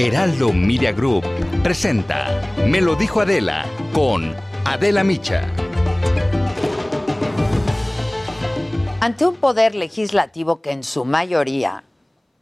Heraldo Media Group presenta Me lo dijo Adela con Adela Micha. Ante un poder legislativo que en su mayoría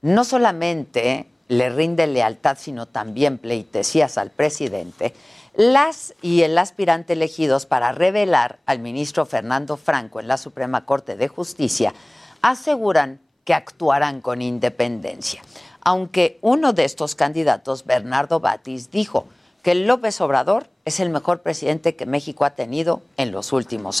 no solamente le rinde lealtad, sino también pleitesías al presidente, las y el aspirante elegidos para revelar al ministro Fernando Franco en la Suprema Corte de Justicia aseguran que actuarán con independencia. Aunque uno de estos candidatos, Bernardo Batis, dijo que López Obrador es el mejor presidente que México ha tenido en los últimos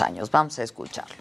años. Vamos a escucharlo.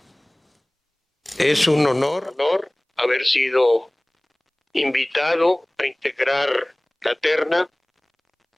Es un honor, honor haber sido invitado a integrar la terna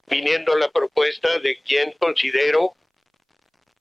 viniendo la propuesta de quien considero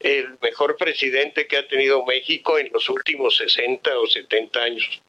el mejor presidente que ha tenido México en los últimos 60 o 70 años.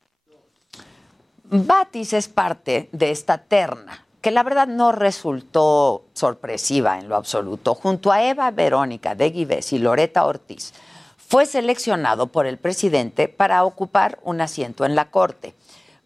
Batis es parte de esta terna, que la verdad no resultó sorpresiva en lo absoluto. Junto a Eva Verónica de Guives y Loreta Ortiz, fue seleccionado por el presidente para ocupar un asiento en la Corte.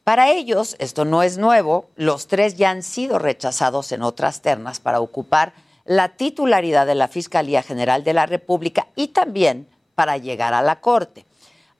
Para ellos, esto no es nuevo, los tres ya han sido rechazados en otras ternas para ocupar la titularidad de la Fiscalía General de la República y también para llegar a la Corte.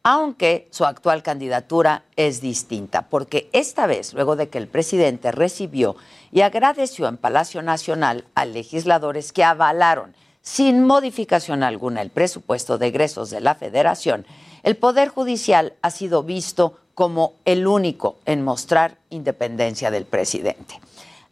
Aunque su actual candidatura es distinta, porque esta vez, luego de que el presidente recibió y agradeció en Palacio Nacional a legisladores que avalaron sin modificación alguna el presupuesto de egresos de la Federación, el Poder Judicial ha sido visto como el único en mostrar independencia del presidente.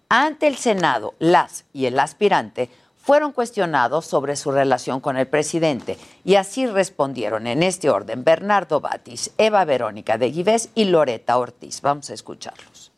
Ante el Senado, las y el aspirante fueron cuestionados sobre su relación con el presidente y así respondieron en este orden Bernardo Batis, Eva Verónica de Guivés y Loreta Ortiz. Vamos a escucharlos.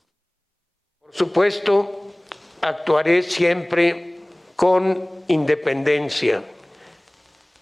Por supuesto, actuaré siempre con independencia,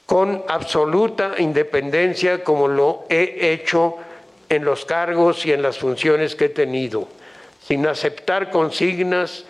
con absoluta independencia como lo he hecho en los cargos y en las funciones que he tenido, sin aceptar consignas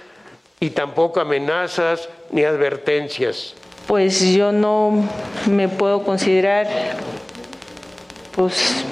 y tampoco amenazas ni advertencias. Pues yo no me puedo considerar pues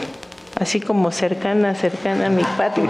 así como cercana, cercana a mi patria.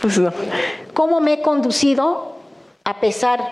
pues no. ¿Cómo me he conducido a pesar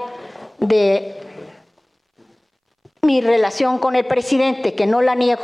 de mi relación con el presidente, que no la niego,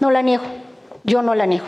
no la niego? yo no la niego.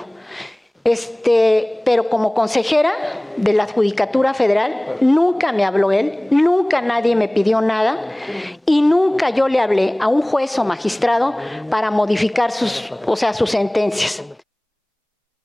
Este, pero como consejera de la Judicatura Federal, nunca me habló él, nunca nadie me pidió nada y nunca yo le hablé a un juez o magistrado para modificar sus, o sea, sus sentencias.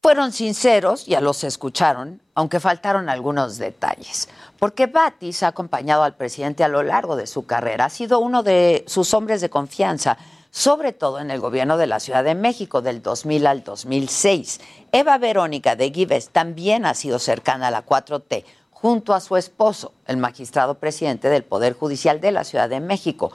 Fueron sinceros, ya los escucharon, aunque faltaron algunos detalles. Porque Batis ha acompañado al presidente a lo largo de su carrera, ha sido uno de sus hombres de confianza sobre todo en el gobierno de la Ciudad de México del 2000 al 2006. Eva Verónica de Gives también ha sido cercana a la 4T junto a su esposo, el magistrado presidente del Poder Judicial de la Ciudad de México,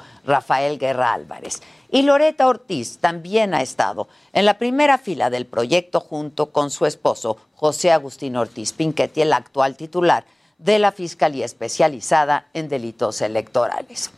Rafael Guerra Álvarez. Y Loreta Ortiz también ha estado en la primera fila del proyecto junto con su esposo, José Agustín Ortiz Pinchetti, el actual titular de la Fiscalía Especializada en Delitos Electorales.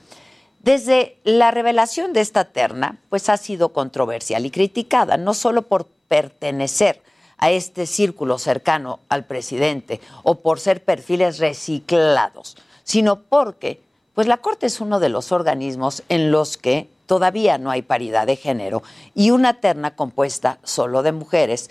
Desde la revelación de esta terna, pues ha sido controversial y criticada, no solo por pertenecer a este círculo cercano al presidente o por ser perfiles reciclados, sino porque pues la Corte es uno de los organismos en los que todavía no hay paridad de género y una terna compuesta solo de mujeres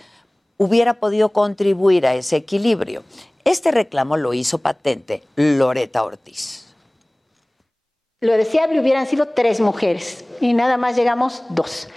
hubiera podido contribuir a ese equilibrio. Este reclamo lo hizo patente Loreta Ortiz. Lo deseable hubieran sido tres mujeres y nada más llegamos dos.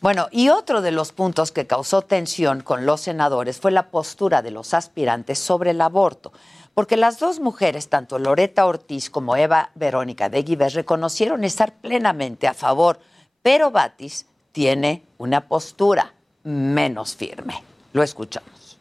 Bueno, y otro de los puntos que causó tensión con los senadores fue la postura de los aspirantes sobre el aborto, porque las dos mujeres, tanto Loreta Ortiz como Eva Verónica de Guives, reconocieron estar plenamente a favor, pero Batis tiene una postura menos firme. Lo escuchamos.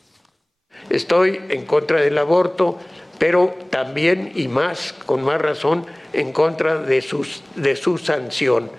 Estoy en contra del aborto, pero también y más, con más razón, en contra de, sus, de su sanción.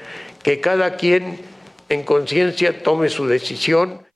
Que cada quien en conciencia tome su decisión.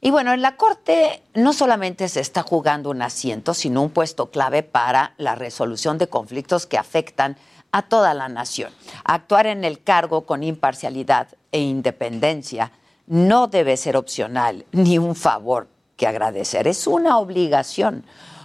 Y bueno, en la Corte no solamente se está jugando un asiento, sino un puesto clave para la resolución de conflictos que afectan a toda la nación. Actuar en el cargo con imparcialidad e independencia no debe ser opcional ni un favor que agradecer, es una obligación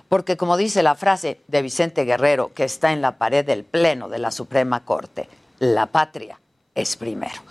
Porque como dice la frase de Vicente Guerrero, que está en la pared del Pleno de la Suprema Corte, la patria es primero.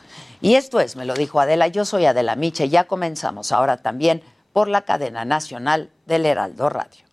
Y esto es, me lo dijo Adela, yo soy Adela Miche, ya comenzamos ahora también por la cadena nacional del Heraldo Radio.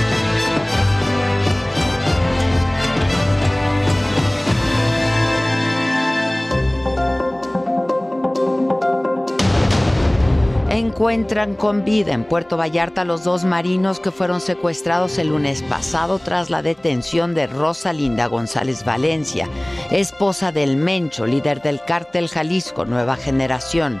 Encuentran con vida en Puerto Vallarta los dos marinos que fueron secuestrados el lunes pasado tras la detención de Rosalinda González Valencia, esposa del Mencho, líder del cártel Jalisco Nueva Generación.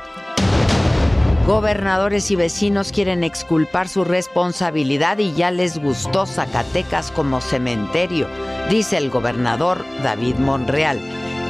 Gobernadores y vecinos quieren exculpar su responsabilidad y ya les gustó Zacatecas como cementerio, dice el gobernador David Monreal.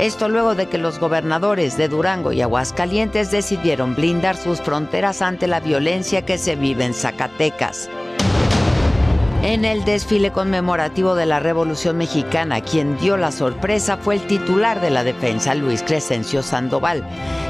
Esto luego de que los gobernadores de Durango y Aguascalientes decidieron blindar sus fronteras ante la violencia que se vive en Zacatecas. En el desfile conmemorativo de la Revolución Mexicana, quien dio la sorpresa fue el titular de la defensa, Luis Crescencio Sandoval.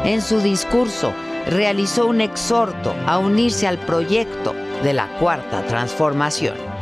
En su discurso, realizó un exhorto a unirse al proyecto de la Cuarta Transformación.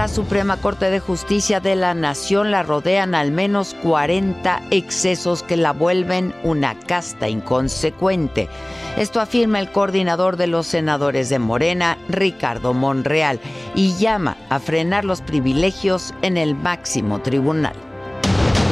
La Suprema Corte de Justicia de la Nación la rodean al menos 40 excesos que la vuelven una casta inconsecuente. Esto afirma el coordinador de los senadores de Morena, Ricardo Monreal, y llama a frenar los privilegios en el máximo tribunal.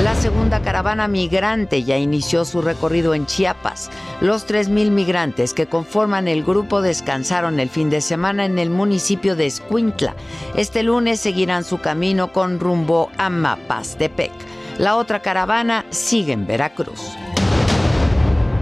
La segunda caravana migrante ya inició su recorrido en Chiapas. Los 3.000 migrantes que conforman el grupo descansaron el fin de semana en el municipio de Escuintla. Este lunes seguirán su camino con rumbo a Mapastepec. La otra caravana sigue en Veracruz.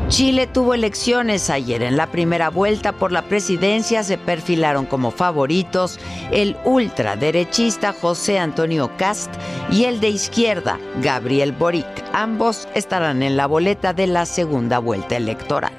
Chile tuvo elecciones ayer. En la primera vuelta por la presidencia se perfilaron como favoritos el ultraderechista José Antonio Cast y el de izquierda Gabriel Boric. Ambos estarán en la boleta de la segunda vuelta electoral.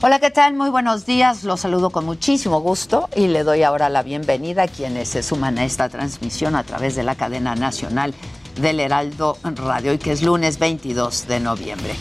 Hola, ¿qué tal? Muy buenos días. Los saludo con muchísimo gusto y le doy ahora la bienvenida a quienes se suman a esta transmisión a través de la cadena nacional del Heraldo Radio y que es lunes 22 de noviembre.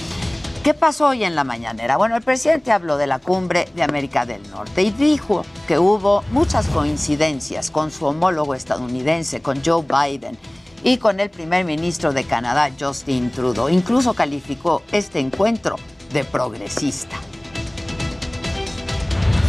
¿Qué pasó hoy en la mañanera? Bueno, el presidente habló de la cumbre de América del Norte y dijo que hubo muchas coincidencias con su homólogo estadounidense, con Joe Biden y con el primer ministro de Canadá, Justin Trudeau. Incluso calificó este encuentro de progresista.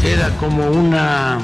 Era como una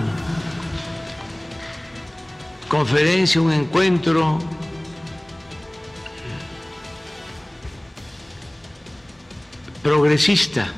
conferencia, un encuentro progresista.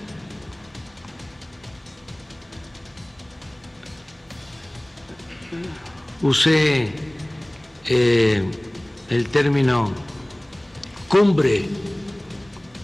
Usé eh, el término cumbre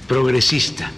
progresista.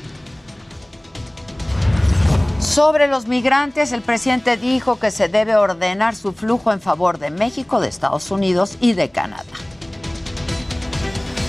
Sobre los migrantes, el presidente dijo que se debe ordenar su flujo en favor de México, de Estados Unidos y de Canadá.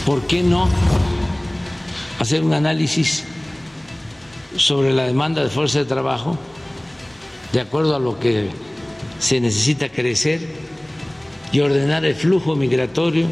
¿Por qué no hacer un análisis sobre la demanda de fuerza de trabajo, de acuerdo a lo que se necesita crecer y ordenar el flujo migratorio,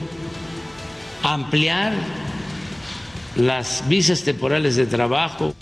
ampliar las visas temporales de trabajo.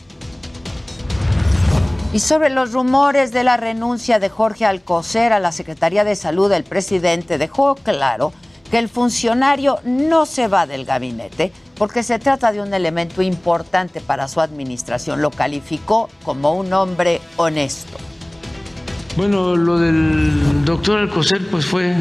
Y sobre los rumores de la renuncia de Jorge Alcocer a la Secretaría de Salud, el presidente dejó claro que el funcionario no se va del gabinete porque se trata de un elemento importante para su administración. Lo calificó como un hombre honesto. Bueno, lo del doctor Alcocer pues fue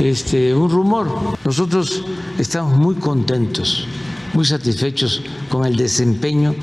este, un rumor. Nosotros estamos muy contentos, muy satisfechos con el desempeño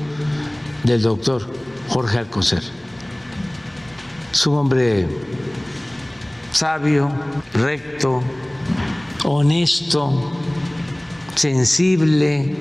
del doctor Jorge Alcocer. Es un hombre sabio, recto, honesto, sensible,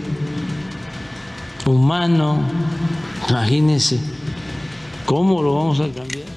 humano. Imagínense, ¿cómo lo vamos a cambiar?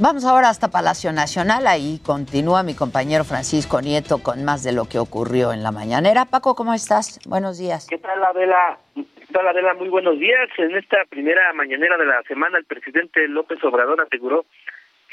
Vamos ahora hasta Palacio Nacional. Ahí continúa mi compañero Francisco Nieto con más de lo que ocurrió en la mañanera. Paco, ¿cómo estás? Buenos días. ¿Qué tal, Adela? ¿Qué tal, Adela? Muy buenos días. En esta primera mañanera de la semana, el presidente López Obrador aseguró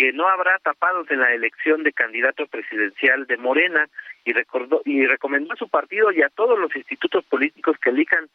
que no habrá tapados en la elección de candidato presidencial de Morena y recordó y recomendó a su partido y a todos los institutos políticos que elijan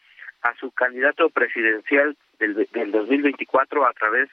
a su candidato presidencial del, del 2024 a través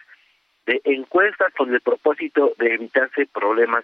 de encuestas con el propósito de evitarse problemas.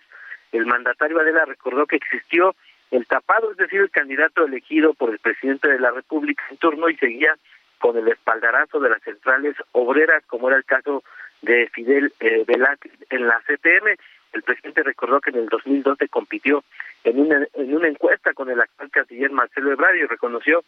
El mandatario Adela recordó que existió el tapado, es decir, el candidato elegido por el presidente de la República en turno y seguía con el espaldarazo de las centrales obreras, como era el caso de Fidel eh, Velázquez en la CTM. El presidente recordó que en el 2012 compitió en una, en una encuesta con el actual canciller Marcelo Ebrard y reconoció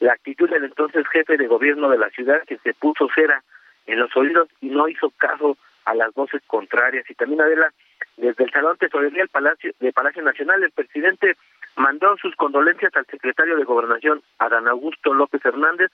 la actitud del entonces jefe de gobierno de la ciudad que se puso cera en los oídos y no hizo caso a las voces contrarias. Y también Adela, desde el Salón Tesorería del Palacio, de Palacio Nacional, el presidente mandó sus condolencias al secretario de Gobernación, Adán Augusto López Hernández,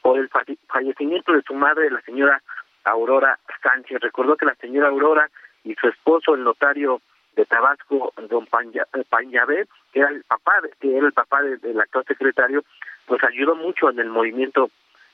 por el fallecimiento de su madre, la señora Aurora Sánchez. Recordó que la señora Aurora y su esposo, el notario de Tabasco, don Pañabé, que era el papá, que era el papá del actual secretario, pues ayudó mucho en el movimiento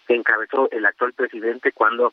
que encabezó el actual presidente cuando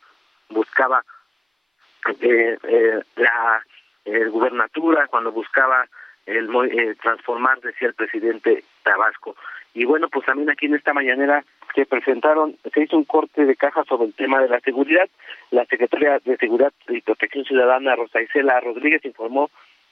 buscaba eh, eh, la gubernatura, cuando buscaba el eh, transformar, decía el presidente Tabasco. Y bueno, pues también aquí en esta mañanera se presentaron, se hizo un corte de caja sobre el tema de la seguridad. La secretaria de Seguridad y Protección Ciudadana, Rosa Isela Rodríguez, informó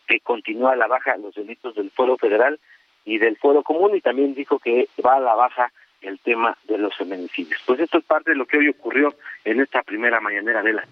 que continúa la baja los delitos del Foro Federal y del Foro Común y también dijo que va a la baja el tema de los feminicidios. Pues esto es parte de lo que hoy ocurrió en esta primera mañanera de la.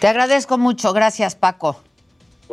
Te agradezco mucho, gracias Paco.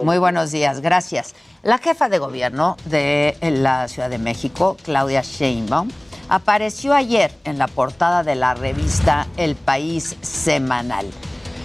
Muy buenos días, gracias. La jefa de gobierno de la Ciudad de México, Claudia Sheinbaum, apareció ayer en la portada de la revista El País Semanal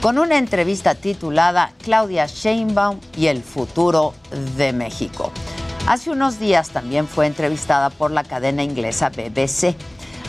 con una entrevista titulada Claudia Sheinbaum y el futuro de México. Hace unos días también fue entrevistada por la cadena inglesa BBC.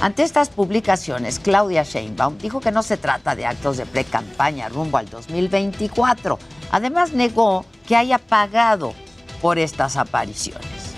Ante estas publicaciones, Claudia Sheinbaum dijo que no se trata de actos de pre-campaña rumbo al 2024. Además, negó que haya pagado por estas apariciones.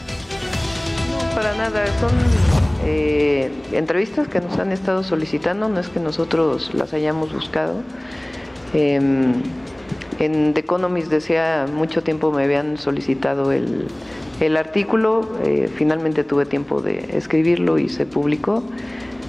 No, para nada. Son eh, entrevistas que nos han estado solicitando, no es que nosotros las hayamos buscado. Em, en The Economist decía, mucho tiempo me habían solicitado el, artículo, eh, finalmente tuve tiempo de escribirlo y se publicó.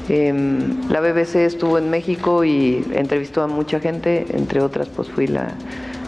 Em, la BBC estuvo en México y entrevistó a mucha gente, entre otras pues fui la,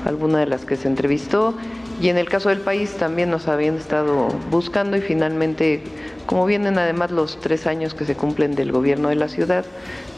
alguna de las que se entrevistó. Y en el caso del país también nos habían estado buscando y finalmente, como vienen además los tres años que se cumplen del gobierno de la ciudad,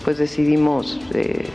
pues decidimos eh,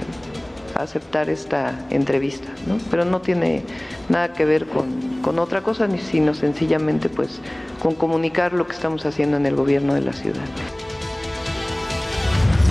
aceptar esta entrevista. Pero no tiene nada que ver con, con otra cosa, sino sencillamente pues con comunicar lo que estamos haciendo en el gobierno de la ciudad.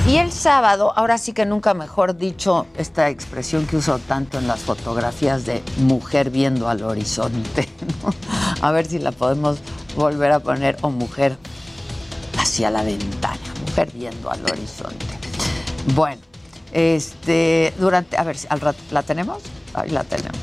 Y el sábado, ahora sí que nunca mejor dicho esta expresión que uso tanto en las fotografías de mujer viendo al horizonte, a ver si la podemos volver a poner, o mujer hacia la ventana, mujer viendo al horizonte. Bueno, este, durante, a ver, al rato, ¿la tenemos? Ahí la tenemos.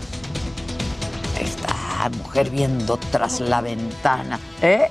Esta mujer viendo tras la ventana. ¿Eh?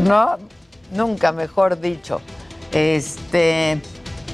No, nunca mejor dicho. Este,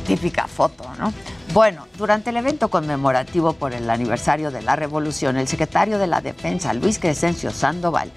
típica foto, ¿no? Bueno, durante el evento conmemorativo por el aniversario de la revolución, el secretario de la Defensa, Luis Crescencio Sandoval,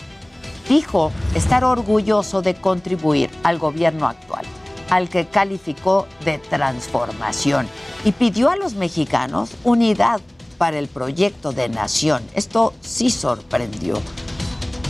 dijo estar orgulloso de contribuir al gobierno actual al que calificó de transformación y pidió a los mexicanos unidad para el proyecto de nación. Esto sí sorprendió.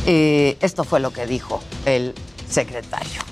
Eh, esto fue lo que dijo el secretario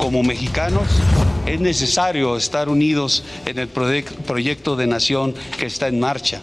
como mexicanos es necesario estar unidos en el proyecto de nación que está en marcha,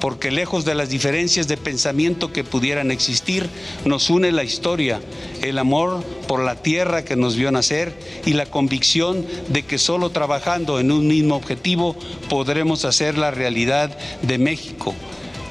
porque lejos de las diferencias de pensamiento que pudieran existir, nos une la historia, el amor por la tierra que nos vio nacer y la convicción de que solo trabajando en un mismo objetivo podremos hacer la realidad de México,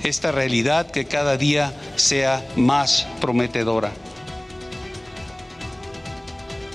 esta realidad que cada día sea más prometedora.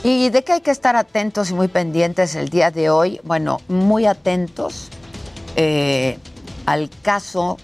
¿Y de qué hay que estar atentos y muy pendientes el día de hoy? Bueno, muy atentos eh, al caso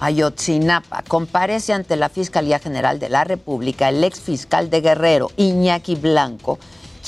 Ayotzinapa, comparece ante la Fiscalía General de la República el ex fiscal de Guerrero, Iñaki Blanco,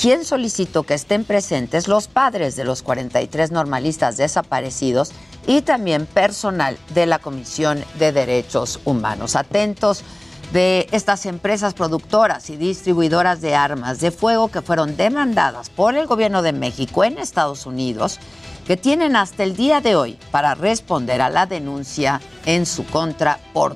quien solicitó que estén presentes los padres de los 43 normalistas desaparecidos y también personal de la Comisión de Derechos Humanos. Atentos de estas empresas productoras y distribuidoras de armas de fuego que fueron demandadas por el gobierno de México en Estados Unidos, que tienen hasta el día de hoy para responder a la denuncia en su contra por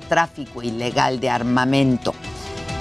tráfico ilegal de armamento.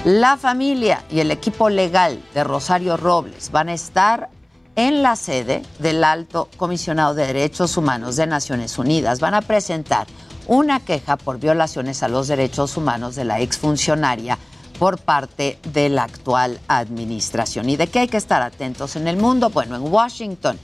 La familia y el equipo legal de Rosario Robles van a estar en la sede del Alto Comisionado de Derechos Humanos de Naciones Unidas. Van a presentar una queja por violaciones a los derechos humanos de la exfuncionaria por parte de la actual administración. ¿Y de qué hay que estar atentos en el mundo? Bueno, en Washington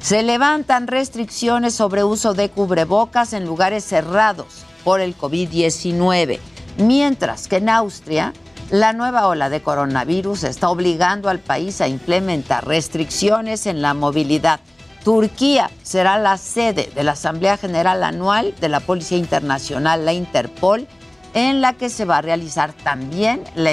se levantan restricciones sobre uso de cubrebocas en lugares cerrados por el COVID-19, mientras que en Austria la nueva ola de coronavirus está obligando al país a implementar restricciones en la movilidad Turquía será la sede de la Asamblea General Anual de la Policía Internacional, la Interpol, en la que se va a realizar también la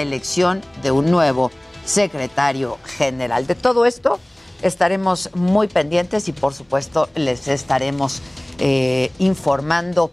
elección de un nuevo secretario general. De todo esto estaremos muy pendientes y por supuesto les estaremos eh, informando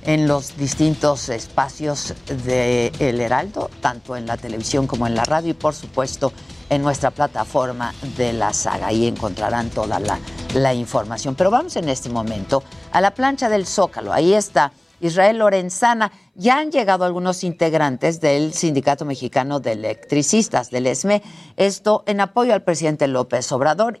en los distintos espacios de El Heraldo, tanto en la televisión como en la radio y por supuesto en nuestra plataforma de la saga. Ahí encontrarán toda la, la información. Pero vamos en este momento a la plancha del Zócalo. Ahí está Israel Lorenzana. Ya han llegado algunos integrantes del Sindicato Mexicano de Electricistas, del ESME, esto en apoyo al presidente López Obrador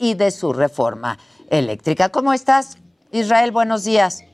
y de su reforma eléctrica. ¿Cómo estás, Israel? Buenos días.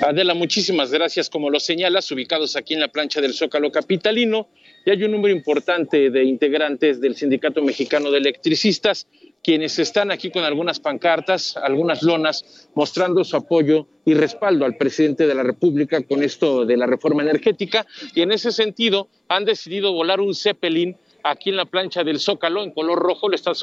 Adela, muchísimas gracias. Como lo señalas, ubicados aquí en la plancha del Zócalo Capitalino, y hay un número importante de integrantes del Sindicato Mexicano de Electricistas, quienes están aquí con algunas pancartas, algunas lonas, mostrando su apoyo y respaldo al presidente de la República con esto de la reforma energética, y en ese sentido han decidido volar un Zeppelin aquí en la plancha del Zócalo, en color rojo, lo estás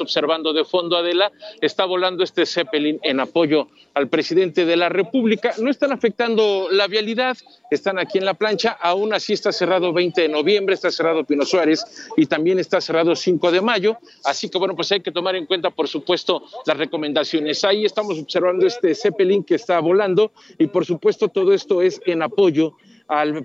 observando de fondo, Adela, está volando este Zeppelin en apoyo al presidente de la República. No están afectando la vialidad, están aquí en la plancha, aún así está cerrado 20 de noviembre, está cerrado Pino Suárez y también está cerrado 5 de mayo, así que bueno, pues hay que tomar en cuenta, por supuesto, las recomendaciones. Ahí estamos observando este Zeppelin que está volando y por supuesto todo esto es en apoyo al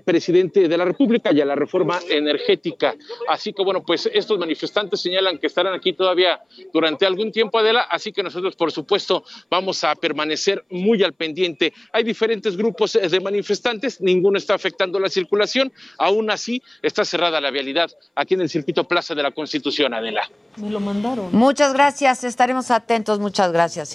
presidente de la República y a la reforma energética. Así que bueno, pues estos manifestantes señalan que estarán aquí todavía durante algún tiempo, Adela, así que nosotros por supuesto vamos a permanecer muy al pendiente. Hay diferentes grupos de manifestantes, ninguno está afectando la circulación, aún así está cerrada la vialidad aquí en el circuito Plaza de la Constitución, Adela. Me lo mandaron. Muchas gracias, estaremos atentos, muchas gracias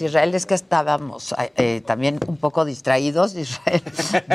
Israel, es que estábamos eh, eh, también un poco distraídos, Israel,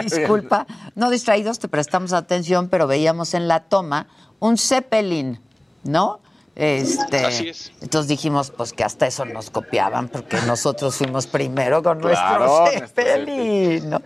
disculpa, no distraídos te prestamos atención, pero veíamos en la toma un Zeppelin, ¿no? Este, Así es. Entonces dijimos, pues que hasta eso nos copiaban, porque nosotros fuimos primero con Claro, nuestro Zeppelin. ¿no?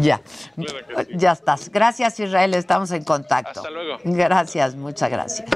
Ya, ya estás. Gracias, Israel, estamos en contacto. Hasta luego. Gracias, muchas gracias.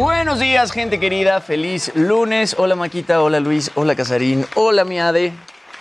Buenos días, gente querida. Feliz lunes. Hola, Maquita. Hola, Luis. Hola, Casarín. Hola, Miade.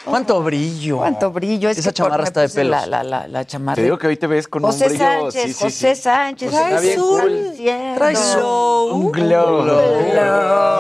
¿Cuánto brillo? ¿Cuánto brillo? Es Esa que chamarra está de pelos. La, la, la, la chamarra. Te digo que hoy te ves con José un brillo. Sánchez, sí, sí, José sí. Sánchez. Bien azul, cool. Traes un, un glow.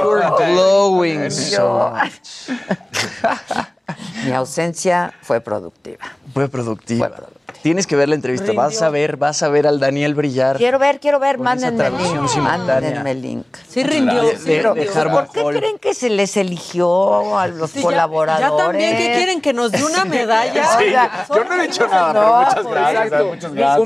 You're glowing so much. Mi ausencia fue productiva. Fue productiva. Fue productiva. Tienes que ver la entrevista. Vas a ver, vas a ver al Daniel brillar. Quiero ver, quiero ver, mándenme el link. Mándenme el link. Sí rindió. De- sí de- rindió. de Harmon ¿Por qué Hall. creen que se les eligió a los Sí, colaboradores? Ya, también, ¿qué quieren? ¿Que nos dé una medalla? Sí, Oiga, Yo no he dicho nada, pero No, muchas pues, gracias. exacto. Muchas Mis gracias.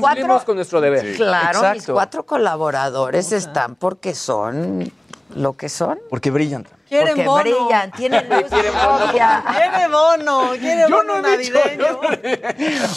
cuatro- con nuestro deber. Claro, mis Exacto. cuatro colaboradores están porque son lo que son. Porque brillan. Quieren porque bono. brillan, tienen luz propia. Quiere bono, quiere bono navideño.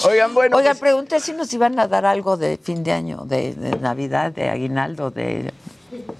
Oigan, bueno. Oigan, pues, pregunté si nos iban a dar algo de fin de año, de, de Navidad, de aguinaldo, de...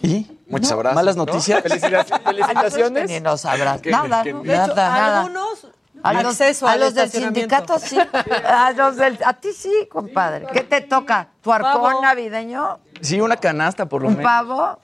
¿Y? Muchos abrazos. ¿Malas ¿no? Felicidades. Felicitaciones. Ni felicitaciones. nos abrazan. Nada, ¿no? De hecho, nada, algunos A los, acceso a los del sindicato sí. A, los del, a ti sí, compadre. ¿Qué te toca? ¿Tu arcón Pavo. navideño? Sí, una canasta por lo ¿Un menos. pavo?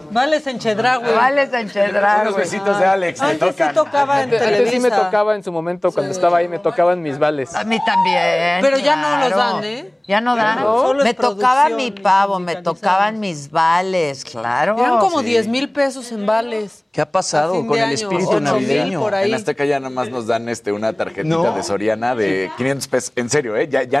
Vales en Chedraui. Vales en Chedraui. Unos besitos de Alex. Antes sí tocan. tocaba en Antes, antes sí me Televisa. tocaba en su momento, cuando estaba ahí, me tocaban mis vales. A mí también. Pero ya no los dan, ¿eh? Ya no dan. No, solo me tocaba mi pavo, me tocaban mis vales, claro. Eran como Sí. 10 mil pesos en vales. ¿Qué ha pasado con el espíritu navideño? En Azteca ya nada más nos dan este, una tarjetita No. de Soriana de 500 pesos. En serio, ¿eh? Ya, ya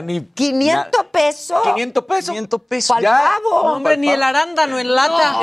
ni... ¿500 pesos? 500 pesos. 500 pesos. ¿Cuál Ya. pavo? No, hombre, ni el arándano en lata.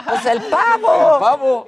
Pues el pavo. Pavo.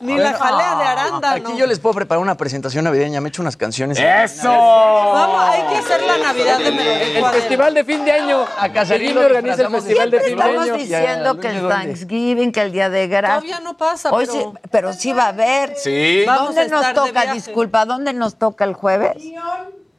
Ni la jalea de arándano. Aquí yo les puedo preparar una presentación navideña. Me he hecho unas canciones. ¡Eso! Vamos, hay que hacer la Navidad de Melodía El festival de fin de año. A me organiza el festival de Siempre fin de estamos año. diciendo Ya, que el. Thanksgiving, que el Día de Gracias. Todavía no pasa, Hoy pero... sí, pero sí va a haber. Sí. Vamos ¿Dónde nos toca? Disculpa, ¿dónde nos toca el jueves?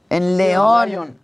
En León.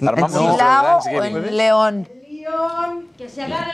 ¿En Armamos nuestro Silao o en León?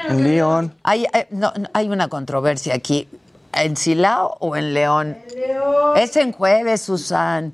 En León. Hay, hay- no, no, hay una controversia aquí. ¿En Silao o en León? Es en jueves, Susan.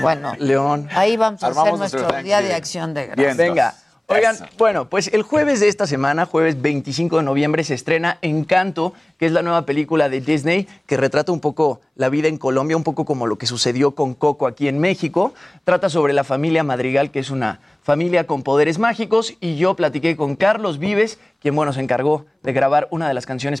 Bueno, León. ahí vamos a hacer Armamos nuestro nuestro Día de. Acción de Bien. Gracias. Venga. Oigan, eso. bueno, pues el jueves de esta semana, jueves 25 de noviembre, se estrena Encanto, que es la nueva película de Disney que retrata un poco la vida en Colombia, un poco como lo que sucedió con Coco aquí en México. Trata sobre la familia Madrigal, que es una familia con poderes mágicos, y yo platiqué con Carlos Vives, quien, bueno, se encargó de grabar una de las canciones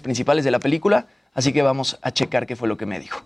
principales de la película, así que vamos a checar qué fue lo que me dijo.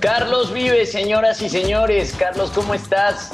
Carlos Vives, señoras y señores. Carlos, ¿cómo estás?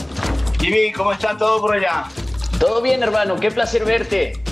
Jimmy, ¿cómo está todo por allá? Todo bien, hermano. Qué placer verte.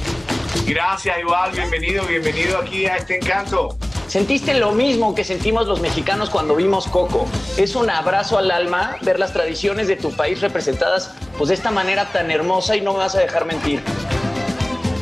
Gracias, igual, bienvenido, bienvenido aquí a este encanto. Sentiste lo mismo que sentimos los mexicanos cuando vimos Coco. Es un abrazo al alma ver las tradiciones de tu país representadas pues de esta manera tan hermosa y no me vas a dejar mentir.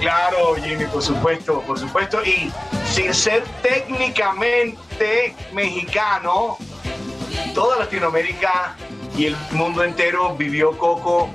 Claro, Jimmy, por supuesto, por supuesto. Y sin ser técnicamente mexicano, toda Latinoamérica y el mundo entero vivió Coco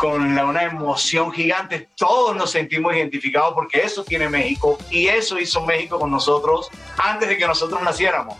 con la- una emoción gigante. Todos nos sentimos identificados porque eso tiene México y eso hizo México con nosotros antes de que nosotros naciéramos.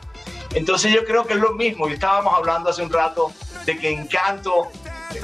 Entonces yo creo que es lo mismo. Y estábamos hablando hace un rato de que Encanto,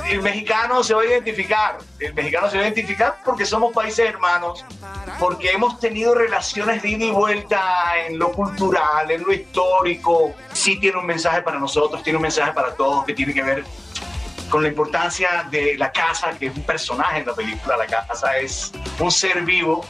el mexicano se va a identificar. El mexicano se va a identificar porque somos países hermanos, porque hemos tenido relaciones de ida y vuelta en lo cultural, en lo histórico. Sí tiene un mensaje para nosotros, tiene un mensaje para todos que tiene que ver con la importancia de la casa, que es un personaje en la película. La casa es un ser vivo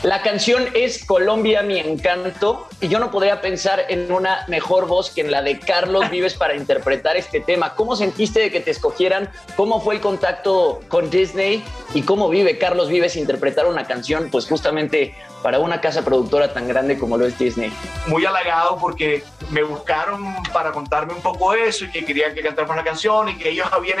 La canción es Colombia, mi encanto, y yo no podría pensar en una mejor voz que en la de Carlos Vives para interpretar este tema. ¿Cómo sentiste de que te escogieran? ¿Cómo fue el contacto con Disney? ¿Y cómo vive Carlos Vives interpretar una canción, pues justamente para una casa productora tan grande como lo es Disney? muy halagado porque me buscaron para contarme un poco eso y que querían que cantáramos la canción y que ellos habían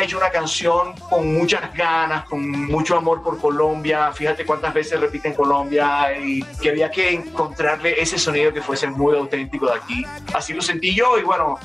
hecho una canción con muchas ganas, con mucho amor por Colombia. Fíjate cuántas veces repiten Colombia y que había que encontrarle ese sonido que fuese muy auténtico de aquí. Así lo sentí yo y bueno,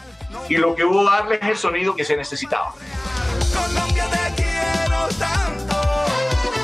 y lo que hubo darle es el sonido que se necesitaba.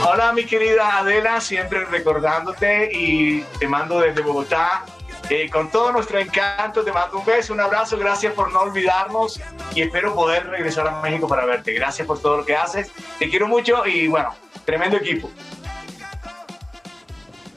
Hola mi querida Adela, siempre recordándote y te mando desde Bogotá. Eh, con todo nuestro encanto te mando un beso, un abrazo, gracias por no olvidarnos y espero poder regresar a México para verte. Gracias por todo lo que haces, te quiero mucho y bueno, tremendo equipo.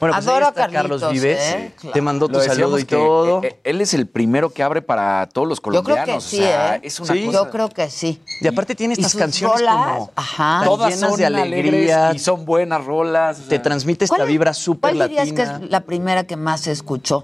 Bueno, pues Adoro ahí está a Carlitos, Carlos Vives. ¿eh? Te mandó tu Lo saludo y todo. eh, eh, él es el primero que abre para todos los Yo creo colombianos. que sí, o sea, ¿eh? es una Sí. cosa... Yo creo que sí. y aparte tiene estas canciones rolas, como ajá. Todas llenas son de alegría. y son buenas rolas. o Te sea, transmite esta ¿Cuál- vibra súper ¿Cuál dirías latina que es la primera que más se escuchó?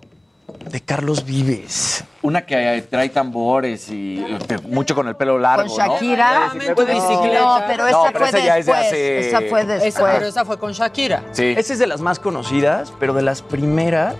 De Carlos Vives. una que trae tambores y mucho con el pelo largo, ¿Con ¿no? Shakira? Tu bicicleta. No, pero esa No, pero fue esa ya es de hace- Esa fue Esa, después. pero esa fue con Shakira. Sí. Esa es de las más conocidas, pero de las primeras.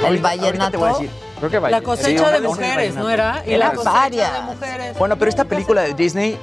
El Ahorita- ahorita te voy a vallenato. decir. Creo que. La cosecha de mujeres, vallenato. ¿no era? Y la cosecha varias. de mujeres. Bueno, pero esta película de Disney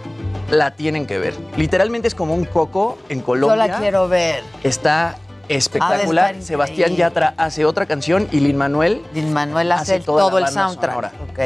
la tienen que ver. Literalmente es como un coco en Yo Colombia. la quiero ver. Está espectacular. Sebastián. Yatra hace otra canción y Lin Manuel Lin Manuel hace, todo la el soundtrack. sonora. Ok.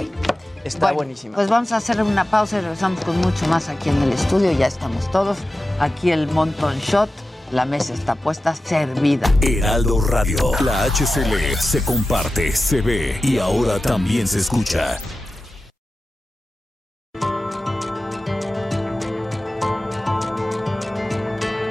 está Bueno, buenísima. Pues vamos a hacer una pausa y regresamos con mucho más aquí en el estudio. Ya estamos todos. Aquí el Monton Shot La mesa está puesta, servida. Heraldo Radio. La HCL se comparte, se ve y ahora también se escucha.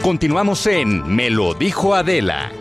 Continuamos en Me lo dijo Adela.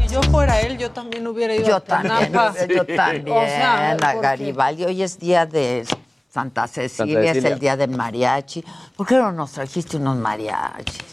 Si yo fuera él, yo también hubiera ido Yo a también, yo también, O sea, a Garibaldi. Hoy es día de Santa Cecilia, es Cecilia. el día del mariachi. ¿Por qué no nos trajiste unos mariachis?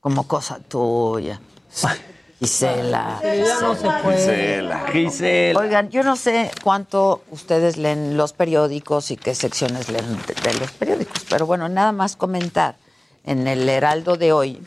Como cosa tuya. Gisela. Ya no se puede. Gisela. Gisela. Oigan, yo no sé cuánto ustedes leen los periódicos y qué secciones leen de, de los periódicos, pero bueno, nada más comentar. En el Heraldo de hoy,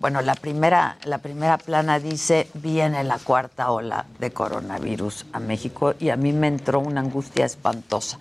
bueno, la primera, la primera plana dice, viene la cuarta ola de coronavirus a México y a mí me entró una angustia espantosa,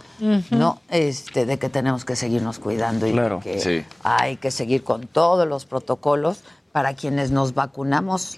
¿no? Este, de que tenemos que seguirnos cuidando y de que sí. hay que seguir con todos los protocolos para quienes nos vacunamos,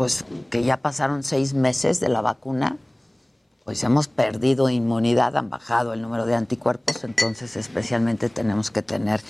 pues que ya pasaron seis meses de la vacuna, pues hemos perdido inmunidad, han bajado el número de anticuerpos, entonces especialmente tenemos que tener,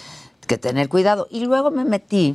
que tener cuidado. Y luego me metí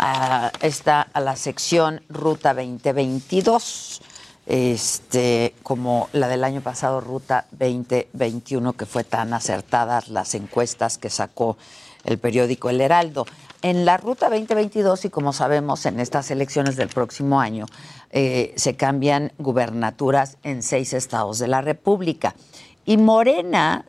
a, esta, a la sección Ruta 2022, este, como la del año pasado, Ruta 2021, que fue tan acertadas las encuestas que sacó el periódico El Heraldo. En la Ruta 2022, y como sabemos, en estas elecciones del próximo año, eh, se cambian gubernaturas en seis estados de la República. Y Morena,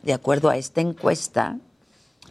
de acuerdo a esta encuesta,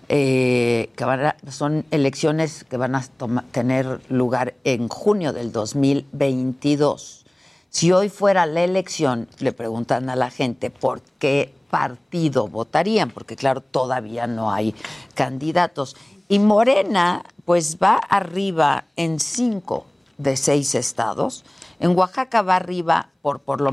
eh, que son elecciones que van a tener lugar en junio del 2022. Si hoy fuera la elección, le preguntan a la gente por qué partido votarían, porque claro, todavía no hay candidatos. Y Morena, pues va arriba en cinco de seis estados. En Oaxaca va arriba por por lo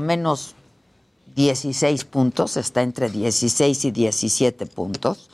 menos 16 puntos, está entre 16 y 17 puntos.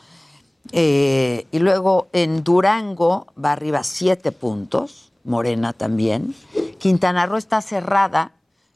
Eh, y luego en Durango va arriba 7 puntos, Morena también. Quintana Roo está cerrada,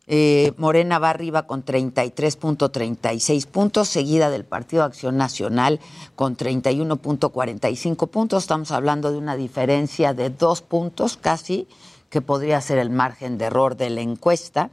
eh, Morena va arriba con 33.36 puntos, seguida del Partido Acción Nacional con 31.45 puntos. Estamos hablando de una diferencia de dos puntos casi, que podría ser el margen de error de la encuesta.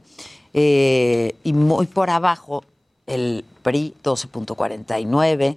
Eh, y muy por abajo, el PRI 12.49.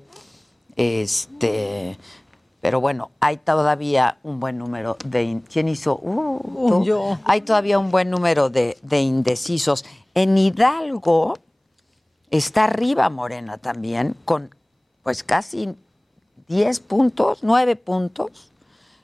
Este, pero bueno, hay todavía un buen número de. ¿Quién hizo? Uh, yo. Hay todavía un buen número de, de indecisos. En Hidalgo está arriba Morena también, con pues casi 10 puntos, 9 puntos.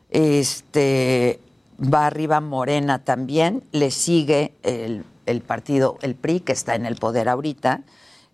Este va arriba Morena también, le sigue el, el partido, el PRI, que está en el poder ahorita,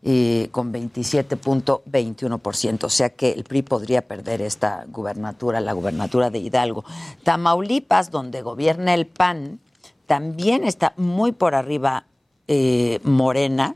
eh, con 27.21%. O sea que el PRI podría perder esta gubernatura, la gubernatura de Hidalgo. Tamaulipas, donde gobierna el PAN, también está muy por arriba eh, Morena,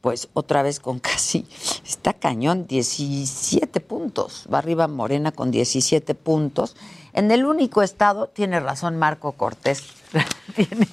pues otra vez con casi, está cañón, 17 puntos. Va arriba Morena con 17 puntos. En el único estado, tiene razón Marco Cortés, tiene,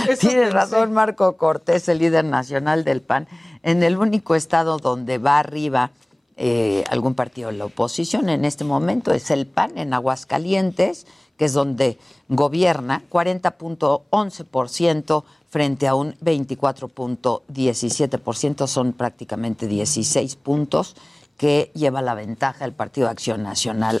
tiene razón Marco Cortés, el líder nacional del PAN, en el único estado donde va arriba eh, algún partido de la oposición en este momento es el PAN en Aguascalientes, que es donde gobierna, 40.11% frente a un 24.17%, son prácticamente 16 puntos que lleva la ventaja el Partido Acción Nacional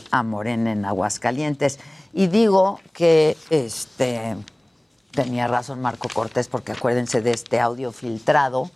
a Morena en Aguascalientes. Y digo que este tenía razón Marco Cortés, porque acuérdense de este audio filtrado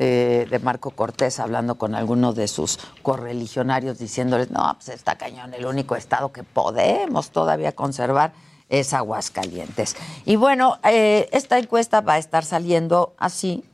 eh, de Marco Cortés hablando con algunos de sus correligionarios diciéndoles, no, pues está cañón, el único estado que podemos todavía conservar es Aguascalientes. Y bueno, eh, esta encuesta va a estar saliendo así,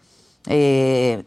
eh,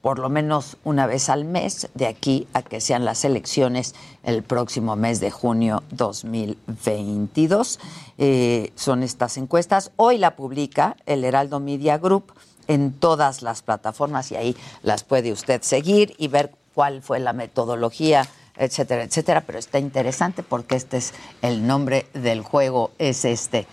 por lo menos una vez al mes, de aquí a que sean las elecciones el próximo mes de junio 2022. Eh, son estas encuestas. Hoy la publica el Heraldo Media Group en todas las plataformas y ahí las puede usted seguir y ver cuál fue la metodología, etcétera, etcétera. Pero está interesante porque este es el nombre del juego, es este.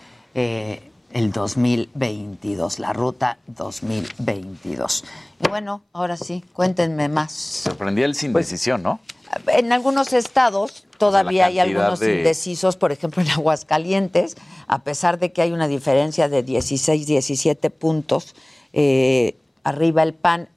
Eh, el 2022, la ruta 2022. Y bueno, ahora sí, cuéntenme más. Sorprendía el sin decisión, ¿no? En algunos estados todavía hay algunos de- indecisos, por ejemplo en Aguascalientes, a pesar de que hay una diferencia de 16, 17 puntos, eh, arriba el PAN,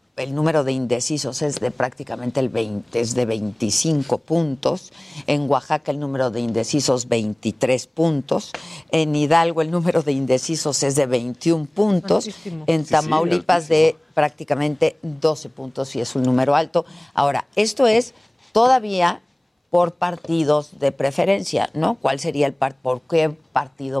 el número de indecisos es de prácticamente el 20, es de 25 puntos. En Oaxaca el número de indecisos 23 puntos. En Hidalgo el número de indecisos es de 21 puntos. Altísimo. En Sí, sí, Tamaulipas de prácticamente 12 puntos y es un número alto. Ahora, esto es todavía por partidos de preferencia, ¿no? ¿Cuál sería el par por qué partido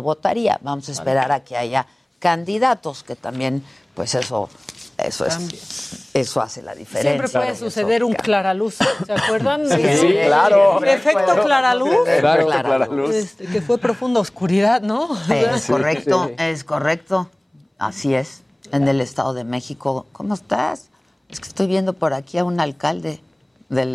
votaría? Vamos a esperar a que haya candidatos, que también, pues eso, eso es, eso hace la diferencia. Siempre puede suceder un claraluz, ¿se acuerdan? Sí, claro. El efecto claraluz. Claro, Claraluz. Este, que fue profunda oscuridad, ¿no? Es correcto, es correcto. Así es. En el Estado de México. ¿Cómo estás? Es que estoy viendo por aquí a un alcalde del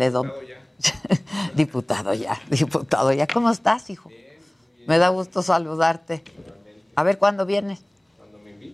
Edom. diputado ya, diputado ya. ¿Cómo estás, hijo? Me da gusto saludarte. A ver cuándo vienes.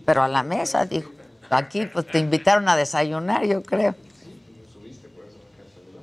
Pero a la mesa, digo. Aquí pues te invitaron a desayunar, yo creo.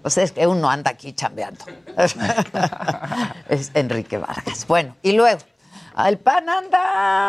Pues es que uno anda aquí chambeando. es Enrique Vargas. Bueno, y luego, el pan anda.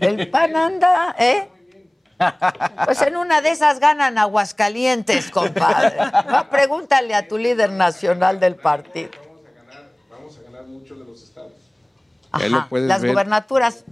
El pan anda, ¿eh? Pues en una de esas ganan Aguascalientes, compadre. No, pregúntale a tu líder nacional del partido. Ahí lo Ajá, puedes Las ver. gubernaturas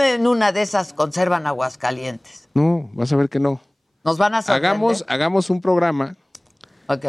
en una de esas conservan Aguascalientes. No, vas a ver que no. Nos van a sorprender. Hagamos, hagamos un programa Ok.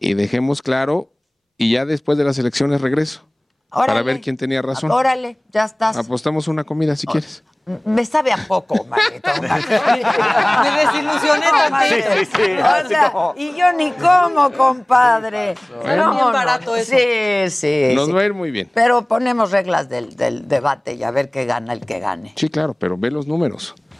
y dejemos claro y ya después de las elecciones regreso. Para Órale. ver quién tenía razón. Órale, ya estás. Apostamos una comida si quieres. Me sabe a poco, manito. Me desilusioné tantito. Sí, sí, sí, O sea, como- y yo ni como, compadre. Sale bien barato eso. Sí, sí. Nos sí. va a ir muy bien. Pero ponemos reglas del, del debate y a ver qué gana el que gane. Sí, claro, pero ve los números.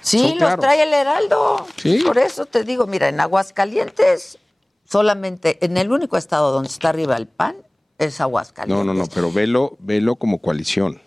Sí, Son los claros. trae el Heraldo. Sí. Por eso te digo, mira, en Aguascalientes, solamente en el único estado donde está arriba el PAN es Aguascalientes. No, no, no, pero velo, velo como coalición.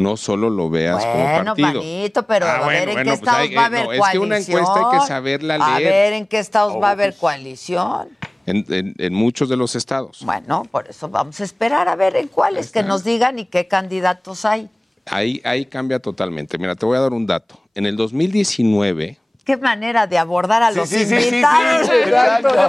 No solo lo veas como Bueno, partido. manito, pero Ah, a ver bueno, en qué bueno, pues estados hay- va a haber no, es que coalición. una encuesta hay que saberla A leer. ver en qué estados va a haber Oh, coalición. En, en- en muchos de los estados. Bueno, por eso vamos a esperar a ver en cuáles, que nos digan y qué candidatos hay. Ahí, ahí cambia totalmente. Mira, te voy a dar un dato. En el 2019, Qué manera de abordar a los sí, invitados. sí.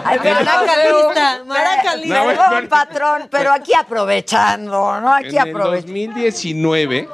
Ay, no. No, patrón, pero aquí aprovechando, ¿no? Aquí en el aprovechando. 2019,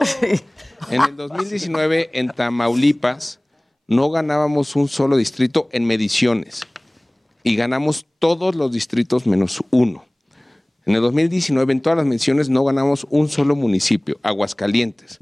en el 2019 en Tamaulipas no ganábamos un solo distrito en mediciones y ganamos todos los distritos menos uno. En el 2019 en todas las mediciones no ganamos un solo municipio, Aguascalientes.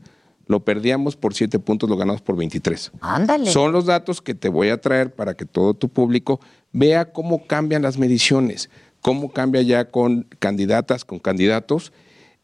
Lo perdíamos por siete puntos, lo ganamos por 23. Ándale. Son los datos que te voy a traer para que todo tu público vea cómo cambian las mediciones, cómo cambia ya con candidatas, con candidatos.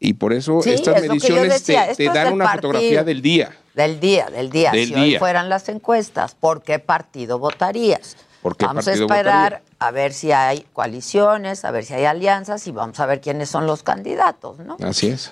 Y por eso Sí, estas es mediciones te- decía, dan una partido. fotografía del día. Del día, del día. Del si hoy fueran las encuestas, ¿por qué partido votarías? ¿Por qué vamos partido a esperar votaría? a ver si hay coaliciones, a ver si hay alianzas y vamos a ver quiénes son los candidatos, ¿no? Así es.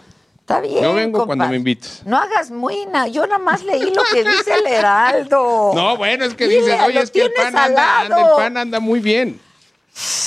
Está bien. Yo vengo cuando me invites. No hagas muina, yo nada más leí lo que dice el Heraldo. No, bueno, es que Dile, dices, oye, es que el pan, anda, anda- lado. el pan anda muy bien.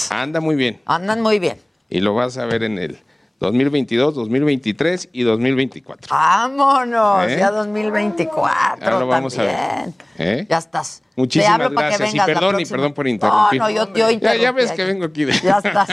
Anda muy bien. Andan muy bien. Y lo vas a ver en el 2022, 2023 y 2024. Vámonos, ¿Eh? ya 2024 Ya lo vamos a ver. también. ¿Eh? Ya estás. Muchísimas para que gracias. Y perdón, y perdón por interrumpir. No, no, yo, yo Ya, ya ves que vengo aquí de... Ya estás.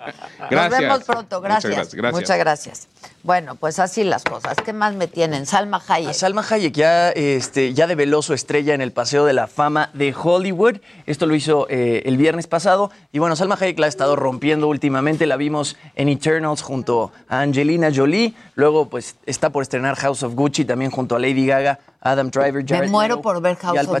Gracias. Nos vemos pronto, Muchas gracias. gracias, gracias. Muchas gracias. Bueno, pues así las cosas. ¿Qué más me tienen? Salma Hayek. A Salma Hayek ya, este, ya develó su estrella en el Paseo de la Fama de Hollywood. Esto lo hizo eh, el viernes pasado. Y bueno, Salma Hayek la ha estado rompiendo últimamente. La vimos en Eternals junto a Angelina Jolie. Luego, pues, está por estrenar House of Gucci también junto a Lady Gaga, Adam Driver, Jared Me muero Leto por ver House y Al of.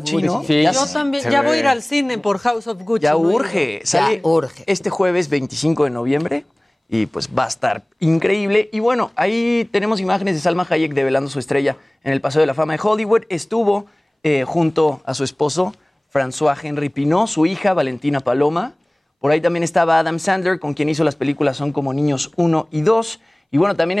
Gucci. Ya Yo también, ya voy a ir al cine por House of Gucci. Ya ¿no? urge. Sale urge. este jueves 25 de noviembre y pues va a estar increíble. Y bueno, ahí tenemos imágenes de Salma Hayek develando su estrella en el Paseo de la Fama de Hollywood. Estuvo eh, junto a su esposo François Henry Pinot, su hija Valentina Paloma. Por ahí también estaba Adam Sandler, con quien hizo las películas Son como niños 1 y 2. Y bueno, también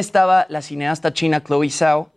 estaba la cineasta china Chloe Zhao,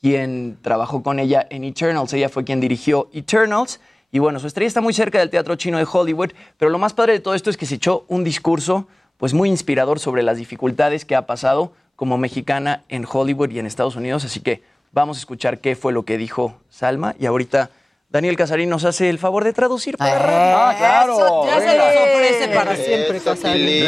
quien trabajó con ella en Eternals. Ella fue quien dirigió Eternals. Y bueno, su estrella está muy cerca del teatro chino de Hollywood, pero lo más padre de todo esto es que se echó un discurso pues muy inspirador sobre las dificultades que ha pasado como mexicana en Hollywood y en Estados Unidos. Así que vamos a escuchar qué fue lo que dijo Salma. Y ahorita Daniel Casarín nos hace el favor de traducir para. Ah, claro. Ya se los ofrece Eh, para siempre, Casarín.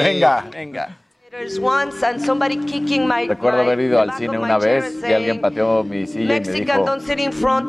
Venga. Venga. Recuerdo haber ido al cine una vez y alguien pateó mi silla y me dijo,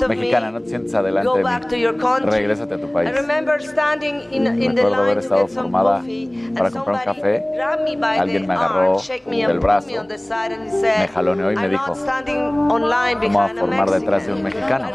mexicana, no te sientes adelante de mí, regrésate a tu país. Recuerdo haber estado formada para comprar un café, alguien me agarró del brazo, me jaloneó y me dijo, vamos a formar detrás de un mexicano.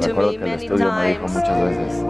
Recuerdo que el estudio me dijo muchas veces,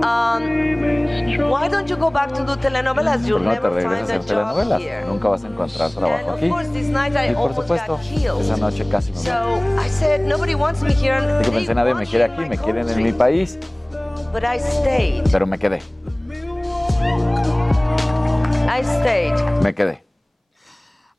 Why don't you go back to do telenovelas? ¿por You'll qué no te regresas a hacer telenovelas? Nunca vas a encontrar trabajo aquí. Y por supuesto, esa noche casi me So muero. I said, nobody wants me here, and Digo, pensé, nadie me quiere aquí, me quieren en mi país, But I stayed. pero me quedé, I stayed. me quedé.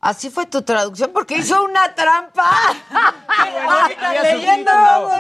Así fue tu traducción porque hizo una trampa. Leyendo.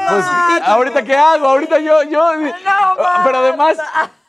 Pues, ¿ahorita qué hago? Ahorita yo, yo, pero además,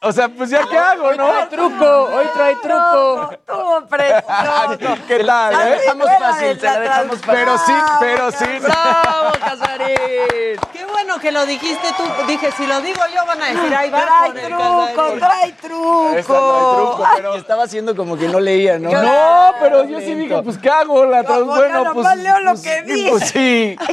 o sea, pues ya qué hago, ¿no? Trae truco, hoy trae truco. Estuvo precioso. ¿Qué tal, la eh? dejamos fácil, se la dejamos fácil. Pero sí, pero sí. ¡Bravo, Casarín! Qué bueno que lo dijiste tú. Dije, si lo digo yo, van a decir, ahí va Trae truco, trae truco. Esta trae truco, pero... Estaba haciendo como que no leía, ¿no? No, pero yo sí dije, pues ¿qué hago? La trans... Bueno, no, pues... nomás leo lo pues, que sí, vi. Pues sí,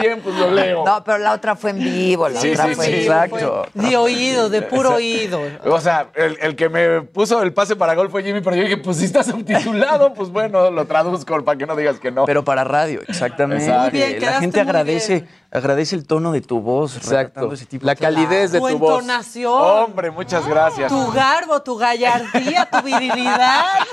bien, pues lo leo. No, pero la otra fue en vivo, la Sí, otra sí, fue sí. en vivo. Exacto. De oído, de puro oído. O sea, el, el que me puso el pase para gol fue Jimmy, pero yo dije, pues si está subtitulado, pues bueno, lo traduzco para que no digas que no. Pero para radio, exactamente. Exacto. Muy bien, la gente muy agradece, bien. agradece el tono de tu voz. Exacto. retratando ese tipo La calidez de Tu tu voz. entonación, Hombre, muchas gracias. tu garbo, tu gallardía, tu virilidad.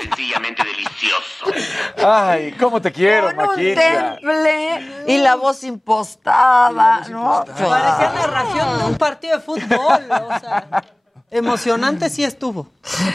Sencillamente delicioso. Ay, cómo te quiero, Con un Maquita. temple y la voz impostada, ¿no? Parecía narración de un partido de fútbol. O sea, emocionante sí estuvo.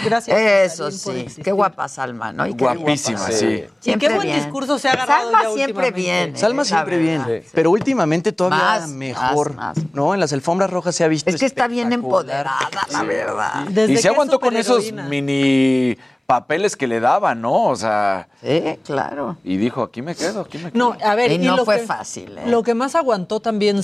Gracias. Eso sí, qué guapa Salma, ¿no? Y qué Guapísima, guapa. sí. Y qué buen bien. discurso se ha agarrado Salma ya siempre bien. Salma siempre bien, pero últimamente todavía Más, mejor, más, más. ¿no? En las alfombras rojas se ha visto Es que está bien empoderada, la verdad. Desde Y se aguantó con esos mini papeles que le daban, ¿no? O sea, Sí, claro. y dijo, aquí me quedo, aquí me quedo. No, a ver, Y no lo fue que- fácil, ¿eh? Lo que más aguantó también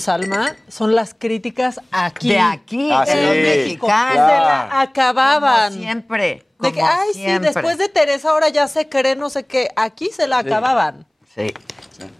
Salma son las críticas aquí. De aquí, Ah, de sí, los mexicanos. Se la acababan. Como siempre. De que, ay, siempre. sí, después de Teresa ahora ya se cree, no sé qué. Aquí se la acababan. Sí.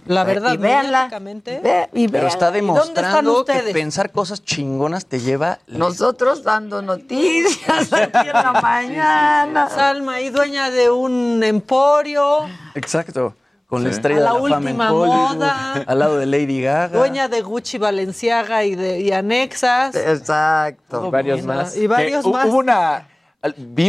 La verdad, y véanla. Ve- y Pero está ¿Dónde están demostrando que pensar cosas chingonas te lleva Nosotros dando noticias aquí en la mañana. Salma y dueña de un emporio, Exacto. Con la estrella A la de la fama en última moda. al lado de Lady Gaga. dueña de Gucci, Balenciaga y, de, y anexas. Exacto. Varios más. Y varios Que más. Hubo una. Vi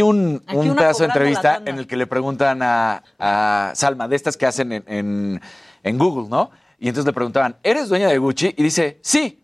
un, un pedazo de entrevista en el que le preguntan a, a Salma, de estas que hacen en, en- en Google, ¿no? Y entonces le preguntaban, ¿eres dueña de Gucci? Y dice, sí.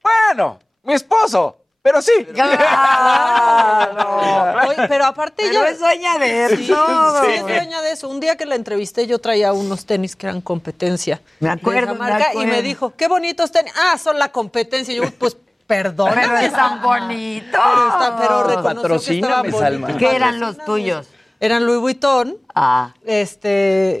Bueno, mi esposo, pero sí. Claro. Oye, pero aparte Pero ella es dueña de Sí, todo. sí, es dueña de eso. Un día que la entrevisté, yo traía unos tenis que eran competencia. Me de acuerdo, me Y me dijo, qué bonitos tenis. Ah, son la competencia. Y yo, pues, perdóname. Pero están bonitos. Pero, está, pero reconoció que Patrocíname, estaban Salma. bonitos. ¿Qué eran los tuyos? Eran Louis Vuitton. Ah. Este,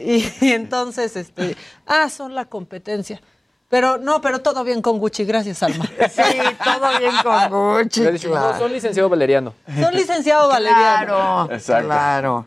y, y entonces, este, ah, son la competencia. Pero no, pero todo bien con Gucci, gracias, Salma. Sí, todo bien con Gucci. No, son licenciado Valeriano. Son licenciado Valeriano. Claro, Exacto. claro.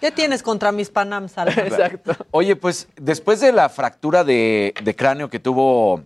¿Qué tienes contra mis Panam, Salma? Exacto. Oye, pues después de la fractura de, de cráneo que tuvo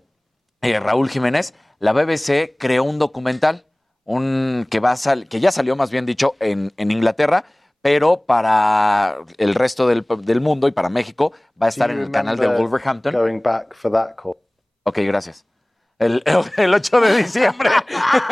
eh, Raúl Jiménez, la BBC creó un documental, un que va a sal- que ya salió más bien dicho en, en Inglaterra, pero para el resto del, del mundo y para México va a estar en el canal de Wolverhampton. Going back for that call. Ok, gracias. El, el 8 de diciembre.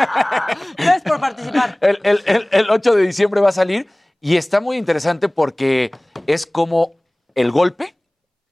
Gracias por participar. El, el- el- el 8 de diciembre va a salir y está muy interesante porque es como el golpe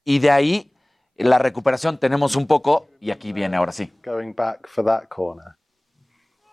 y de ahí la recuperación tenemos un poco y aquí viene ahora sí. Going back for that corner.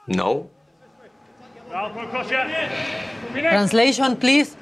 No. Translation, please.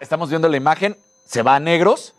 Estamos viendo la imagen, se va a negros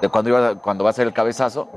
de cuando, iba, cuando va a ser el cabezazo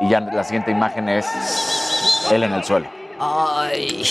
y ya la siguiente imagen es él en el suelo. Ay.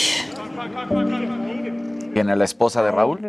Tiene la esposa de Raúl.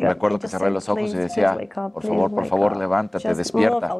Recuerdo que cerré los ojos y decía, por favor, por favor, levántate, despierta.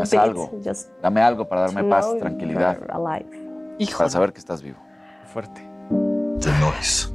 Haz algo. Dame algo para darme paz, tranquilidad. Para saber que estás vivo. Fuerte. The noise.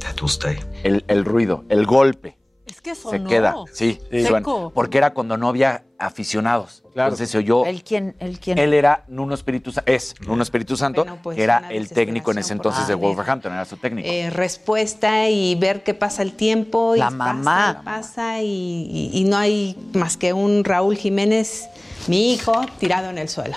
That will stay. El, el ruido, el golpe. Es que Se sonó. queda, sí, Seco. suena. porque era cuando no había aficionados. Entonces se oyó. ¿El quién? ¿El quién? Él era Nuno Espíritu Sa- es Nuno Espíritu Santo, Bueno, pues, que era el técnico en ese entonces de. Wolverhampton, era su técnico. Eh, respuesta y ver qué pasa el tiempo. y La pasa, mamá. y pasa y, y- y no hay más que un Raúl Jiménez, mi hijo, tirado en el suelo.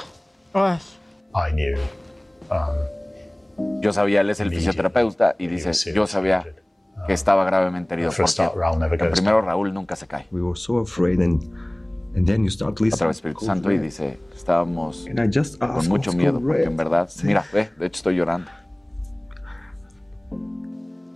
I knew. Yo sabía, él es el fisioterapeuta y dice, yo sabía que estaba gravemente herido. Porque el primero Raúl nunca se cae. We were so afraid, and and then you start listening. Otra vez Espíritu Santo y dice, estábamos And I just con asked mucho miedo, porque en verdad, mira, ve, de hecho estoy llorando.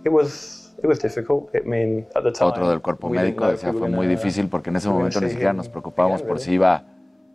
It was it was difficult. I mean, at the time. Otro del cuerpo médico decía, fue muy difícil porque en ese we were momento ni siquiera nos preocupábamos por si iba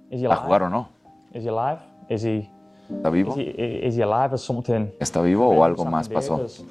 Is he a alive? jugar o no. Is he alive? Is he? ¿Está vivo? Is he, is he alive or something? ¿Está vivo o algo más Something there? pasó?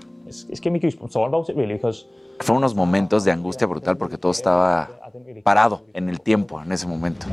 Fueron unos momentos de angustia brutal porque todo estaba parado en el tiempo en ese momento.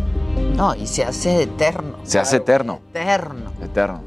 No, y se hace eterno. Se hace eterno, Eterno. eterno.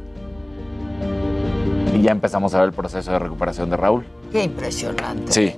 Y ya empezamos a ver el proceso de recuperación de Raúl. Qué impresionante. Sí.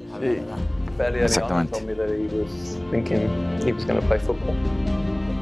Exactamente. told me that he was thinking he was going to play football.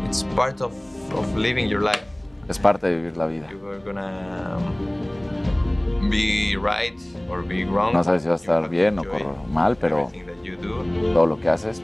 It's part of, of living your life. Es parte de vivir la vida. You are gonna be right or be wrong. No sabes si va a estar bien o mal, pero todo lo que haces.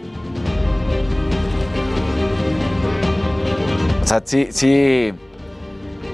O sea, sí, sí,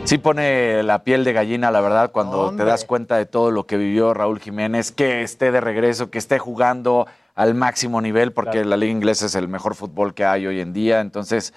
sí pone la piel de gallina, la verdad, cuando Hombre. te das cuenta de todo lo que vivió Raúl Jiménez, que esté de regreso, que esté jugando al máximo nivel, porque la liga inglesa es el mejor fútbol que hay hoy en día. Entonces,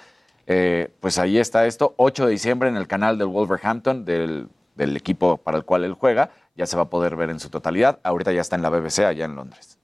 eh, pues ahí está esto. 8 de diciembre en el canal del Wolverhampton, del, del equipo para el cual él juega, ya se va a poder ver en su totalidad. Ahorita ya está en la BBC allá en Londres.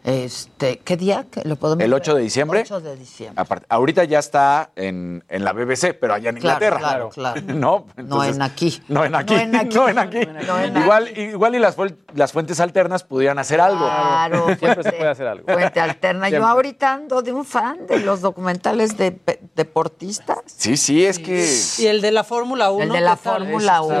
Este, ¿qué día? que ¿Lo podemos El ver? 8 de diciembre. 8 de diciembre. Aparte, ahorita ya está en, en la BBC, pero allá en Claro, Inglaterra. claro, claro. No, No Entonces, en aquí. No en aquí. No en aquí. No en aquí. No en igual, igual y las, las fuentes alternas pudieran hacer algo. Claro, siempre se puede hacer algo. Fuente alterna. Yo Siempre. ahorita ando de un fan de los documentales de pe- deportistas. Sí, sí, es que. Y el de la Fórmula 1. El de la. Fórmula 1.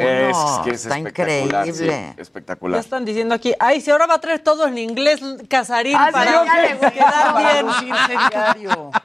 Es, que es está espectacular, increíble. sí, espectacular. Ya están diciendo aquí, ay, si ahora va a traer todo en inglés, Casarín, Ah, sí, para ya le gusta quedar bien. traducirse diario.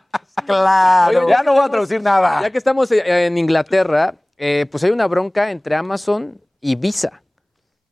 Claro. Oye, Ya no voy a traducir nada. Ya que estamos eh, en Inglaterra, eh, pues hay una bronca entre Amazon y Visa.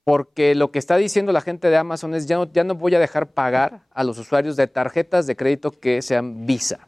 Porque lo que está diciendo la gente de Amazon es ya no, ya no voy a dejar pagar a los usuarios de tarjetas de crédito que sean Visa.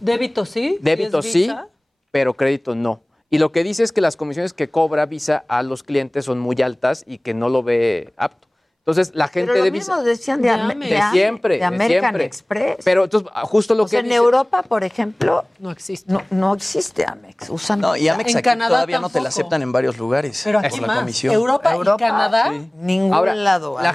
Débito sí. Débito ¿Y es sí, Visa? pero crédito no. Y lo que dice es que las comisiones que cobra Visa a los clientes son muy altas y que no lo ve apto. Entonces, la gente Pero lo de mismo Visa... decían de, De de de siempre, de de American siempre. Express. Pero entonces, justo lo O que sea, en dice- Europa, por ejemplo, No existe. no, no existe Amex. Usan No, y Amex En aquí Canadá todavía no te la aceptan en varios lugares. Pero por aquí la más. comisión. Europa, Europa, y Canadá. ningún Ahora, lado. la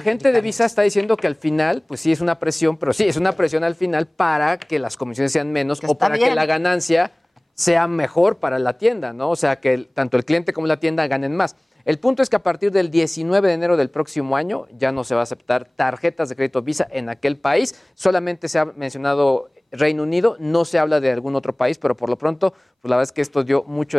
gente de. Visa está diciendo que al final, pues sí es una presión, pero sí es una presión al final para que las comisiones sean menos Que o para que la ganancia sea mejor para la tienda, ¿no? O sea, que el- tanto el cliente como la tienda ganen más. El punto es que a partir del 19 de enero del próximo año ya no se va a aceptar tarjetas de crédito Visa en aquel país. Solamente se ha mencionado Reino Unido, no se habla de algún otro país, pero por lo pronto, pues la verdad es que esto dio mucho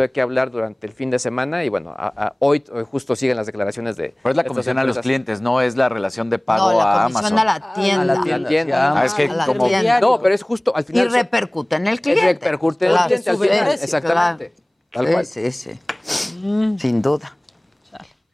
de qué hablar durante el fin de semana y bueno, a- a- hoy, hoy justo siguen las declaraciones de. Pero es la comisión a los clientes, no es la relación de pago No, la a Amazon. a la tienda. a la tienda. a Ah, es que a la como- tienda. No, pero es justo al Y final. son- repercute en el cliente. Repercute en el Claro, cliente al final, exactamente. claro. Tal cual. Sí, sí, sí. Sin duda.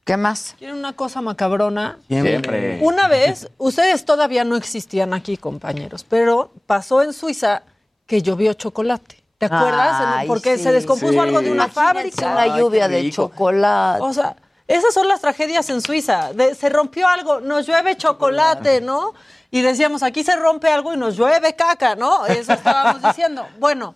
¿Qué más? ¿Quieren una cosa macabrona? Siempre. Una vez, ustedes todavía no existían aquí, compañeros, pero pasó en Suiza que llovió chocolate. ¿Te acuerdas? Ay, Porque sí. se descompuso Sí. algo de una Imagínense fábrica. Una lluvia de chocolate. O sea, esas son las tragedias en Suiza. De- se rompió algo, nos llueve chocolate, ¿no? Y decíamos, aquí se rompe algo y nos llueve caca, ¿no? Eso estábamos diciendo. Bueno,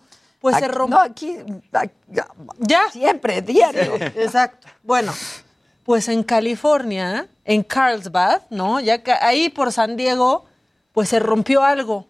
pues se rompió. No, aquí, aquí- Ya. siempre, diario. Exacto. Bueno, pues en California, en Carlsbad, ¿no? Ya ca- ahí por San Diego, pues se rompió algo.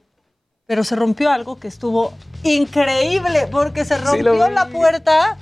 pero se rompió algo que estuvo increíble, porque se rompió la puerta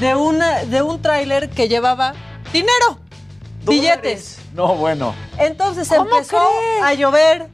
de, una, de un tráiler que llevaba dinero, billetes. No, bueno. Entonces ¿Cómo empezó a llover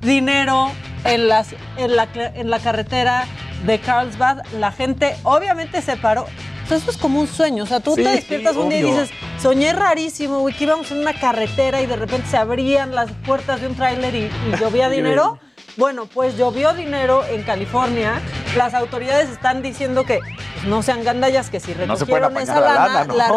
dinero en, las, en, la, en la carretera de Carlsbad. La gente obviamente se paró. Entonces, eso es como un sueño. O sea, tú Sí, te despiertas sí, un día y dices, soñé rarísimo, güey, que íbamos en una carretera y de repente se abrían las puertas de un tráiler y, y llovía dinero. Bueno, pues llovió dinero en California. Las autoridades están diciendo que pues, no sean gandallas, que si No recogieron esa la lana, la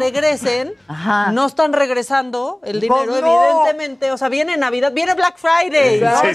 regresen. Ajá. No están regresando el dinero, Pues no. evidentemente. O sea, viene Navidad, viene Black Friday. Sí,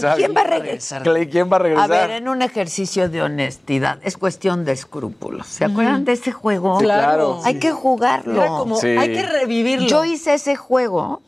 sí. ¿quién va a regresar? ¿Quién va a A regresar? ver, en un ejercicio de honestidad, es cuestión de escrúpulos. ¿Se acuerdan de ese juego? Sí, claro. Hay que jugarlo. Era como, Sí. hay que revivirlo. Yo hice ese juego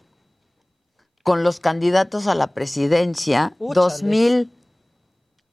con los candidatos a la presidencia Úchale.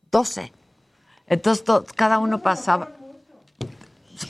2012. Entonces to- cada uno pasaba.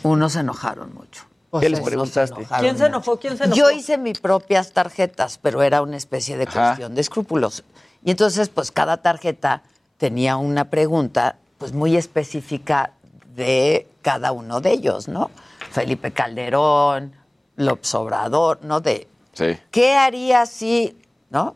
Unos se enojaron mucho. ¿Qué les preguntaste? ¿Quién se enojó? ¿Quién se enojó? Yo hice mis propias tarjetas, pero era una especie de Ajá. cuestión de escrúpulos. Y entonces, pues cada tarjeta tenía una pregunta, pues muy específica de cada uno de ellos, ¿no? Felipe Calderón, López Obrador, ¿no? De Sí. ¿qué haría si, no?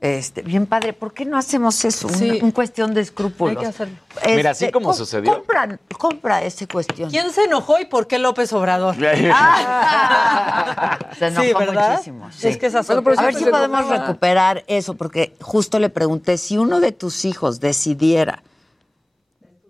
Este, bien padre, ¿por qué no hacemos eso? Sí. Un, cuestión de escrúpulos. Hay que hacerlo. Mira, así como com- sucedió. Compra, compra ese cuestión. ¿Quién se enojó y por qué López Obrador? Ah, se enojó Sí, ¿verdad? muchísimo. sí. Es que esa Bueno, pero A ver si podemos enojaba. recuperar eso, porque justo le pregunté, si uno de tus hijos decidiera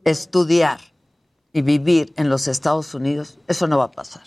estudiar y vivir en los Estados Unidos, eso no va a pasar.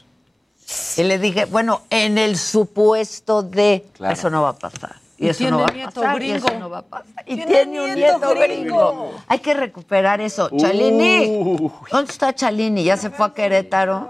Y le dije, bueno, en el supuesto de, Claro. eso no va a pasar. Y, Y eso tiene no va a nieto pasar. gringo. Y eso no va a pasar. Y Tiene tiene, un nieto nieto gringo. gringo. Hay que recuperar eso. Chalini, ¿dónde está Chalini? ¿Ya se fue a Querétaro?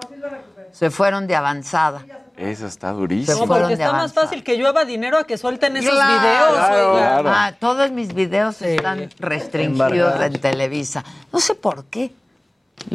Se fueron de avanzada. Eso está durísimo. No, fueron porque está más fácil que llueva dinero a que suelten esos Claro, videos. claro. Ah, todos mis videos están restringidos en Televisa. No sé por qué.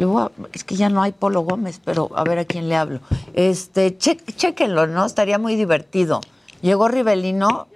A- es que ya no hay Polo Gómez, pero a ver a quién le hablo. Este, che, chéquenlo, ¿no? Estaría muy divertido. Llegó Rivelino.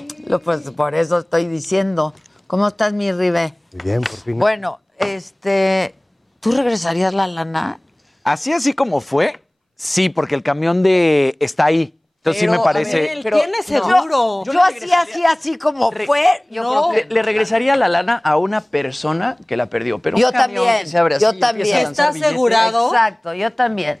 Lo, pues por eso estoy diciendo. ¿Cómo estás, mi Ribe? Bien, por fin. Bueno, este, ¿tú regresarías la lana? Así así como fue, sí, porque el camión de está ahí. Entonces sí Pero, me parece. ver, él tiene seguro. Yo, así, así, así como fue. Yo No. creo Le, le regresaría la lana a una persona que la perdió. Pero un Yo camión también, que se abre así yo también. ¿Está billetes. asegurado? Exacto, yo también.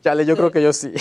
Chale, yo creo que yo sí.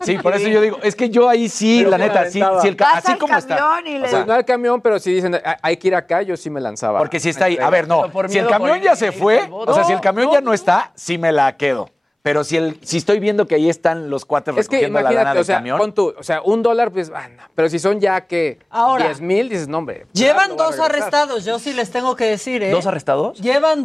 Sí, por eso yo digo, es que yo ahí sí, Pero la neta, sí, sí el Vas así al como está. camión y le- O sea, Pues no al camión, pero si dicen, "Hay- que ir acá, yo sí me lanzaba. porque si está ahí, a ver, no, si el camión ya se fue, o sea, si el camión ya no está, sí me la quedo. Pero si el si estoy viendo que ahí están los cuates Es que recogiendo la lana imagínate, del o sea, camión, pon tú, o sea, un dólar, pues, ah, no. pero si son ya que Ahora. 10 mil, dices, no, hombre. Llevan voy a dos arrestados, yo sí les tengo que decir, ¿eh? ¿Dos arrestados? Llevan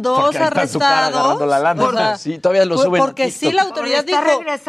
dos Porque cara arrestados. agarrando la lana. O sea, Sí, todavía lo por- suben Porque sí la autoridad dijo,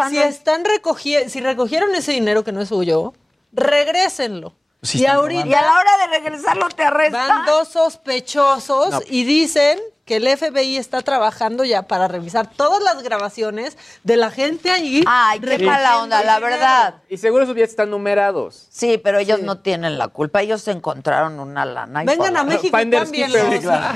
si están recogiendo, si recogieron ese dinero que no es suyo, regrésenlo. Sí y ahorita Y a la hora de regresarlo te arrestan. van dos sospechosos y dicen que el FBI está trabajando ya para revisar todas las grabaciones de la gente allí. Ay, qué mala onda, la verdad. Y seguro esos billetes están numerados. Sí, pero ellos no tienen la culpa. Ellos encontraron una lana. y Vengan a. México y Finders cámbienlos. Keepers.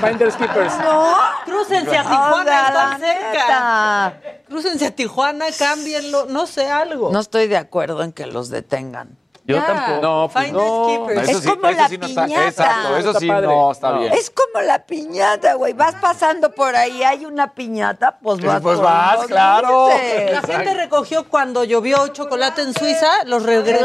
Finders Keepers. No. Crúcense a Tijuana, están cerca. neta. Crúcense a Tijuana, cámbienlo, no sé, algo. No estoy de acuerdo en que los detengan. Yo Ya. tampoco. No, pues no. Keepers. Es como la sí no está, piñata. exacto, eso Está sí padre. no está bien. Es como la piñata, güey. Vas pasando por ahí, hay una piñata, pues vas. Pues vas, los claro. dulces. La gente recogió cuando llovió chocolate en Suiza, los regresó.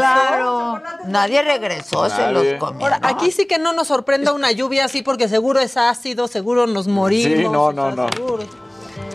Claro. Nadie regresó, se los comió. Ahora, aquí sí que no nos sorprenda una lluvia así porque seguro es ácido, seguro nos morimos. Sí, no, o no, sea, no. seguro.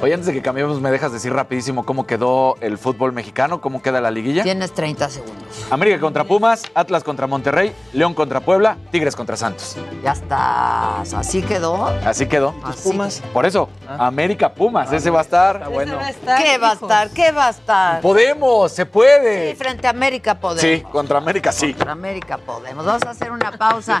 Oye, antes de que cambiemos, ¿me dejas decir rapidísimo cómo quedó el fútbol mexicano? ¿Cómo queda la liguilla? Tienes 30 segundos. América contra Pumas, Atlas contra Monterrey, León contra Puebla, Tigres contra Santos. Ya estás. Así quedó. Así quedó. Así Pumas. Por eso, América Pumas, ese va a estar. Ese va a estar, ¿Qué va a estar? ¿Qué va a estar? Podemos, se Sí, puede. frente a América podemos. Sí, contra América sí. Contra América podemos. Vamos a hacer una pausa.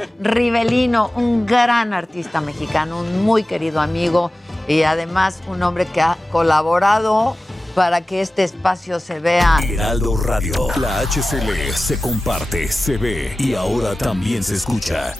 Rivelino, un gran artista mexicano, un muy querido amigo y además un hombre que ha colaborado para que este espacio se vea. Heraldo Radio, la HCL se comparte, se ve y ahora también se escucha.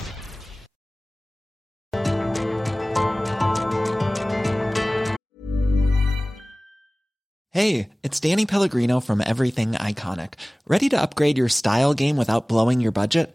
Hey, it's Danny Pellegrino from Everything Iconic. ¿Ready to upgrade your style game without blowing your budget?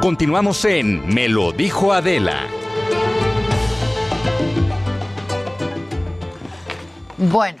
Continuamos en Me lo dijo Adela. Bueno,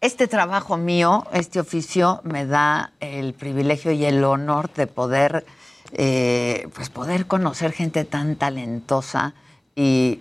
este trabajo mío, este oficio, me da el privilegio y el honor de poder, eh, pues poder conocer gente tan talentosa y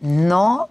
no,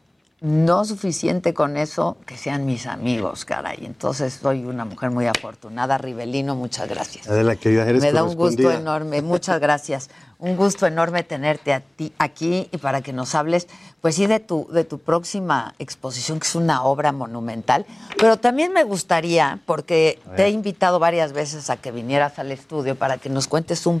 no suficiente con eso que sean mis amigos, caray. Entonces soy una mujer muy afortunada. Rivelino, muchas gracias. Adela, querida, eres Me da un gusto enorme, muchas gracias. Un gusto enorme tenerte a ti aquí y para que nos hables, pues sí, de tu, de tu próxima exposición, que es una obra monumental. Pero también me gustaría, porque te he invitado varias veces a que vinieras al estudio para que nos cuentes un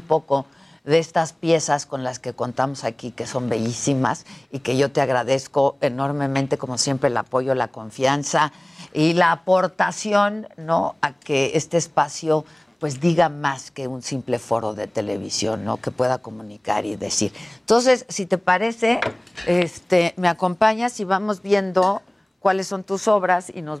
poco de estas piezas con las que contamos aquí, que son bellísimas y que yo te agradezco enormemente, como siempre, el apoyo, la confianza y la aportación, ¿no? A que este espacio pues diga más que un simple foro de televisión, ¿no? Que pueda comunicar y decir. Entonces, si te parece, este, me acompañas y vamos viendo cuáles son tus obras y nos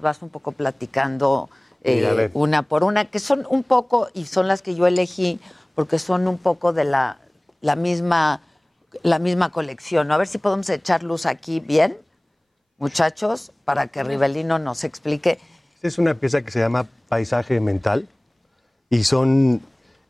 vas un poco platicando eh, una por una, que son un poco, y son las que yo elegí, porque son un poco de la, la misma, la misma colección. A ver si podemos echar luz aquí bien, muchachos, para que Rivelino nos explique. Es una pieza que se llama Paisaje Mental y son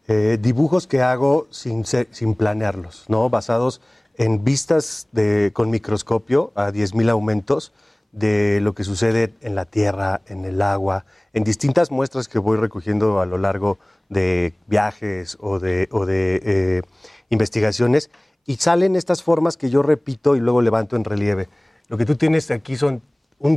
eh, dibujos que hago sin, sin planearlos, ¿no? basados en vistas de, con microscopio a 10.000 aumentos de lo que sucede en la tierra, en el agua, en distintas muestras que voy recogiendo a lo largo de viajes o de, o de eh, investigaciones y salen estas formas que yo repito y luego levanto en relieve. Lo que tú tienes aquí son un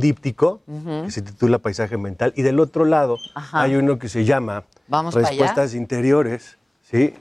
díptico que se titula Paisaje Mental y del otro lado Ajá. hay uno que se llama Vamos. Respuestas Interiores, ¿sí?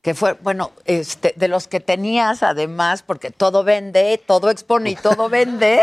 Que fue, bueno, este, de los que tenías además, porque todo vende, todo expone y todo vende,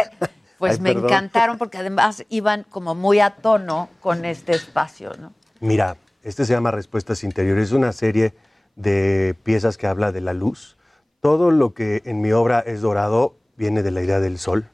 pues Ay, me perdón. encantaron porque además iban como muy a tono con este espacio, ¿no? Mira, este se llama Respuestas Interiores, es una serie de piezas que habla de la luz. Todo lo que en mi obra es dorado viene de la idea del sol,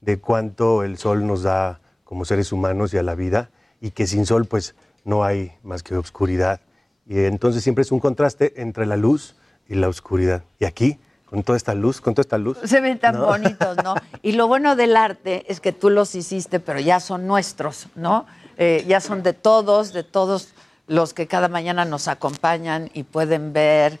de cuánto el sol nos da como seres humanos y a la vida, y que sin sol pues no hay más que oscuridad. Y entonces siempre es un contraste entre la luz y la oscuridad. Y aquí, con toda esta luz, con toda esta luz. Se ven tan ¿no? bonitos, ¿no? Y lo bueno del arte es que tú los hiciste, pero ya son nuestros, ¿no? Eh, ya son de todos, de todos los que cada mañana nos acompañan y pueden ver.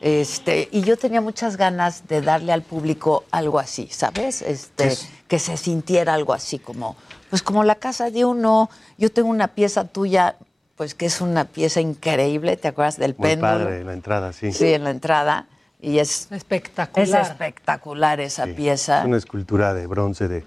Este, y yo tenía muchas ganas de darle al público algo así, ¿sabes? Este, Es- que se sintiera algo así como, pues como la casa de uno. Yo tengo una pieza tuya, pues que es una pieza increíble, ¿te acuerdas del Muy péndulo? padre la entrada, sí. Sí, en la entrada. Y es espectacular. Es espectacular esa Sí. pieza. Es una escultura de bronce de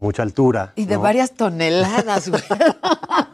mucha altura. Y de ¿no? varias toneladas, güey.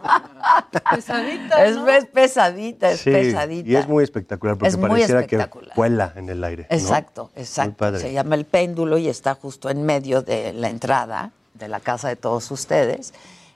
Pesadita, es, ¿no? es pesadita, es Sí, pesadita. Y es muy espectacular porque Es muy pareciera que vuela en el aire. ¿no? Exacto, Muy exacto. padre. Se llama el péndulo y está justo en medio de la entrada de la casa de todos ustedes.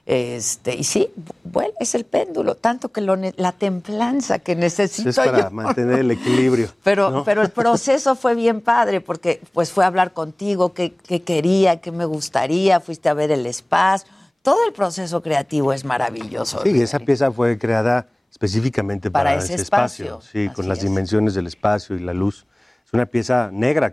Este, y sí, vuela, es el péndulo, tanto que lo ne- la templanza que necesito Es para yo. mantener el equilibrio. Pero, ¿no? pero el proceso fue bien padre porque pues fue a hablar contigo, qué, qué quería, qué me gustaría, fuiste a ver el espacio. Todo el proceso creativo es maravilloso. Sí, esa pieza fue creada específicamente para, Para ese ese espacio. espacio, sí, con las es. dimensiones del espacio y la luz. Es una pieza negra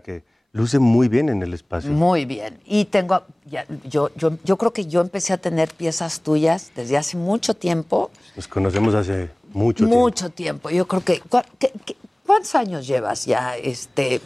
que luce muy bien en el espacio. Muy bien. Y tengo, ya, yo, yo, yo creo que yo empecé a tener piezas tuyas desde hace mucho tiempo. Nos conocemos hace mucho tiempo. mucho tiempo. Yo creo que, ¿cu- qué- qué- ¿cuántos años llevas ya este,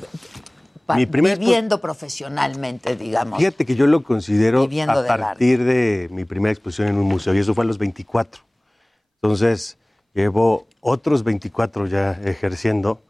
Mi primer- viviendo profesionalmente, digamos? Fíjate que yo lo considero a partir de mi primera exposición en un museo y eso fue a los 24. Entonces, llevo otros 24 ya ejerciendo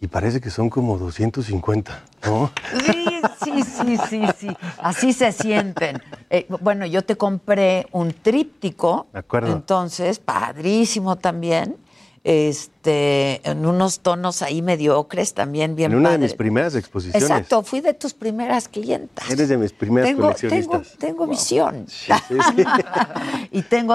y parece que son como 250, ¿no? Sí, sí, sí, sí, sí. Así se sienten. Eh, bueno, yo te compré un tríptico. De acuerdo. Entonces, padrísimo también. Este, en unos tonos ahí mediocres también bien en una de mis primeras exposiciones. Exacto, fui de tus primeras clientas. Eres de mis primeras Tengo, coleccionistas. tengo, tengo visión. Sí, sí, sí. y tengo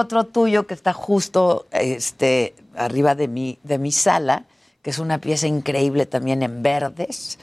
otro tuyo que está justo este, arriba de mi, de mi sala, que es una pieza increíble también en verdes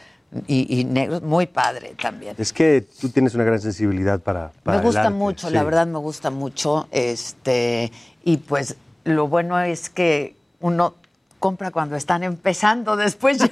y, y negros, muy padre también. Es que tú tienes una gran sensibilidad para, para me el gusta arte, mucho, sí. la verdad me gusta mucho. Este, y pues lo bueno es que uno compra cuando están empezando, después ya,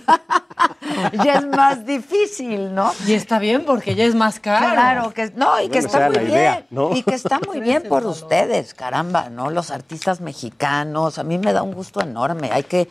ya es más difícil, ¿no? Y está bien porque ya es más caro. Claro, que no, y que está muy bien. idea, ¿no? Y que está muy bien por ustedes, caramba, ¿no? Los artistas mexicanos, a mí me da un gusto enorme. Hay que,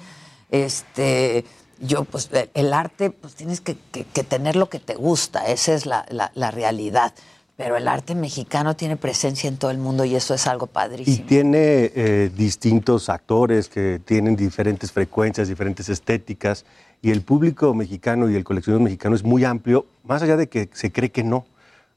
este, yo, pues, el- el arte, pues tienes que, que- que tener lo que te gusta, esa es la, la- la realidad. Pero el arte mexicano tiene presencia en todo el mundo y eso es algo Y padrísimo. tiene eh, distintos actores que tienen diferentes frecuencias, diferentes estéticas, y el público mexicano y el coleccionismo mexicano es muy amplio, más allá de que se cree que no.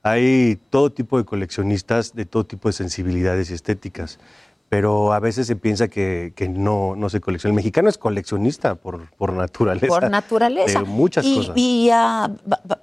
Hay todo tipo de coleccionistas de todo tipo de sensibilidades y estéticas, pero a veces se piensa que, que no, no se colecciona. El mexicano es coleccionista por, por naturaleza. Por naturaleza. De muchas y, cosas. y, ba-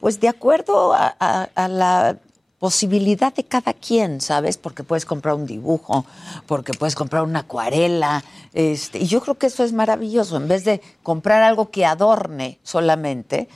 pues de acuerdo a, la posibilidad de cada quien, ¿sabes? Porque puedes comprar un dibujo, porque puedes comprar una acuarela. Este, y yo creo que eso es maravilloso. En vez de comprar algo que adorne solamente,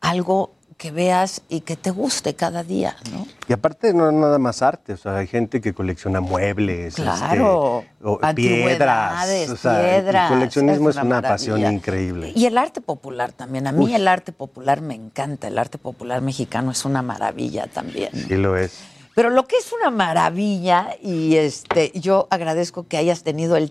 algo que veas y que te guste cada día, ¿no? Y aparte no es nada más arte, o sea, hay gente que colecciona muebles, Claro. este, o piedras, Antigüedades, o sea, piedras, el coleccionismo es es una pasión increíble. Y el arte popular también. A mí Uy. el arte popular me encanta. El arte popular mexicano es una maravilla también. Sí lo es. Pero lo que es una maravilla, y este, yo agradezco que hayas tenido el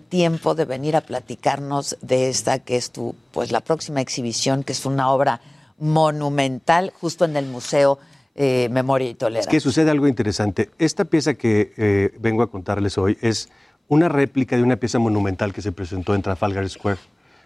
tiempo de venir a platicarnos de esta, que es tu, pues la próxima exhibición, que es una obra monumental, justo en el Museo eh, Memoria y Es Tolerancia. que sucede algo interesante. Esta pieza que eh, vengo a contarles hoy es una réplica de una pieza monumental que se presentó en Trafalgar Square.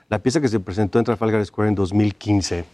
La pieza que se presentó en Trafalgar Square en 2015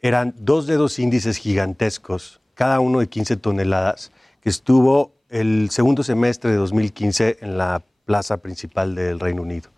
eran dos dedos índices gigantescos, cada uno de 15 toneladas, que estuvo el segundo semestre de 2015 en la plaza principal del Reino Unido.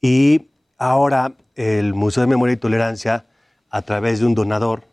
Y ahora el Museo de Memoria y Tolerancia, a través de un donador,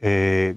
eh,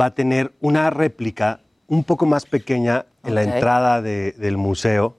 va a tener una réplica un poco más pequeña en la entrada de- del museo,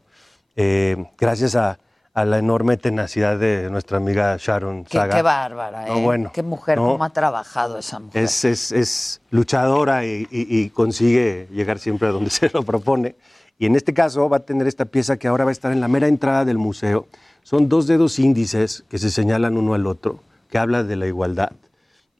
eh, gracias a, a la enorme tenacidad de nuestra amiga Sharon Qué, Saga. qué bárbara, No, ¿eh? bueno, qué mujer, no. cómo ha trabajado esa mujer. Es, es- es luchadora y, y- y consigue llegar siempre a donde se lo propone. Y en este caso va a tener esta pieza que ahora va a estar en la mera entrada del museo. Son dos dedos índices que se señalan uno al otro, que habla de la igualdad.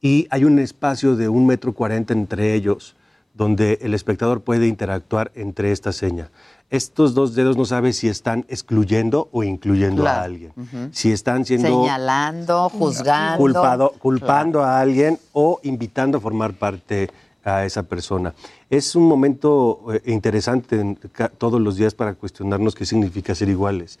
Y hay un espacio de un metro cuarenta entre ellos, donde el espectador puede interactuar entre esta seña. Estos dos dedos no sabe si están excluyendo o incluyendo Claro. a alguien. Ujú. Si están siendo Señalando, juzgando. culpado, culpando a alguien o invitando a formar parte a esa persona. Es un momento eh, interesante todos los días para cuestionarnos qué significa ser iguales.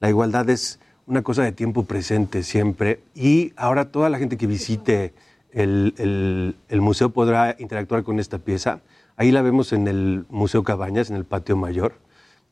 La igualdad es una cosa de tiempo presente siempre y ahora toda la gente que visite el, museo podrá interactuar con esta pieza. Ahí la vemos en el Museo Cabañas, en el patio mayor,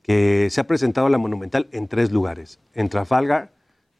que se ha presentado la monumental en tres lugares, en Trafalgar,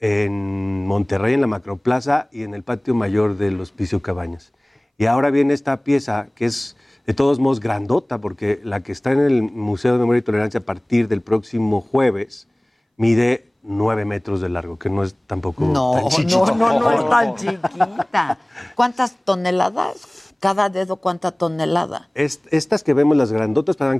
en Monterrey, en la Macroplaza y en el patio mayor del Hospicio Cabañas. Y ahora viene esta pieza que es de todos modos grandota, porque la que está en el Museo de Memoria y Tolerancia a partir del próximo jueves mide nueve metros de largo, que no es tampoco No, tan chiquito. no, no, no es tan chiquita. ¿Cuántas toneladas? Cada dedo, ¿cuánta tonelada? Est- estas que vemos, las grandotas, pesan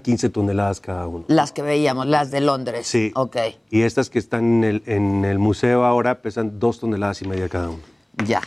15 toneladas cada uno. Las que veíamos, las de Londres. Sí. Ok, Y estas que están en el, en el museo ahora pesan dos toneladas y media cada una. ya.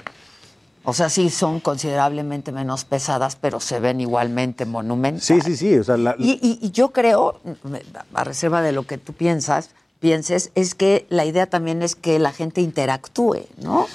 O sea, sí son considerablemente menos pesadas, pero se ven igualmente monumentales. Sí, sí, sí. O sea, la- Y, y- y yo creo, a reserva de lo que tú piensas, pienses, es que la idea también es que la gente interactúe, ¿no?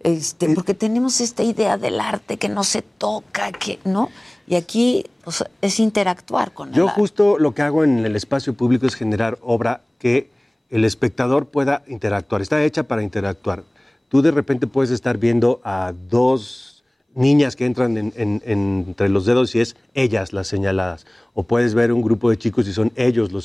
Este, porque tenemos esta idea del arte que no se toca, que, ¿no? Y aquí o sea, es interactuar con el Yo arte. justo lo que hago en el espacio público es generar obra que el espectador pueda interactuar. Está hecha para interactuar. tú de repente puedes estar viendo a dos niñas que entran en- en- en- entre los dedos y es ellas las señaladas. O puedes ver un grupo de chicos y son ellos los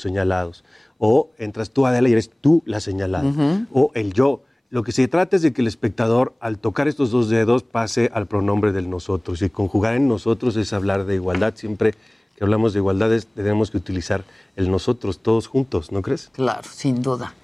señalados. O entras tú, Adela, y eres tú la señalada. O el yo. Lo que se trata es de que el espectador, al tocar estos dos dedos, pase al pronombre del nosotros. Y conjugar en nosotros es hablar de igualdad. Siempre que hablamos de igualdad es- tenemos que utilizar el nosotros, todos juntos, ¿no crees? Claro, sin duda.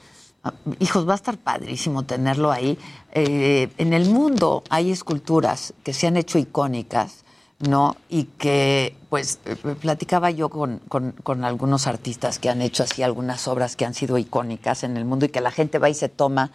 Ah, Hijos, va a estar padrísimo tenerlo ahí. Eh, en el mundo hay esculturas que se han hecho icónicas, ¿no? Y que, pues, eh, platicaba yo con, con- con algunos artistas que han hecho así algunas obras que han sido icónicas en el mundo y que la gente va y se toma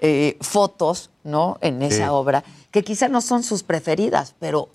eh, fotos, ¿no? En esa Sí. obra, que quizá no son sus preferidas, pero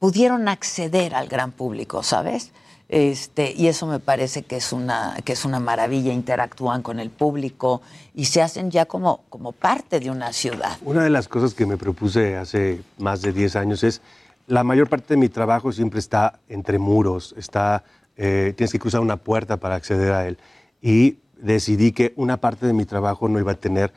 pudieron acceder al gran público, ¿sabes? Este, y eso me parece que es una, que es una maravilla, interactúan con el público y se hacen ya como, como parte de una ciudad. Una de las cosas que me propuse hace más de 10 años es, la mayor parte de mi trabajo siempre está entre muros, está, eh, tienes que cruzar una puerta para acceder a él. Y decidí que una parte de mi trabajo no iba a tener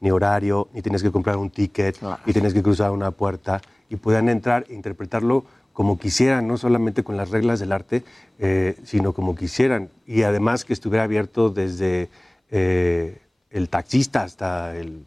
ni horario, ni tienes que comprar un ticket, y tienes que cruzar una puerta, y puedan entrar e interpretarlo como quisieran, no solamente con las reglas del arte, eh, sino como quisieran. Y además que estuviera abierto desde eh, el taxista hasta el,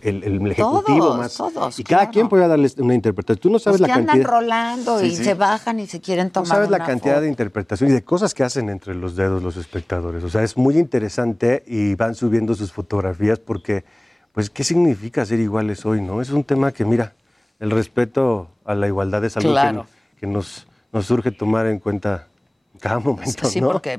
el, el ejecutivo Todos, más. todos, y cada quien puede darles una interpretación. Tú no sabes la que andan cantidad. rolando Sí, y sí. se bajan y se quieren Tú tomar sabes la cantidad foto. de interpretación y de cosas que hacen entre los dedos los espectadores. O sea, es muy interesante y van subiendo sus fotografías porque, pues, ¿qué significa ser iguales hoy? no? Es un tema que, mira, el respeto a la igualdad es algo que- Claro. que, nos, nos surge tomar en cuenta en cada momento, Sí, ¿no? porque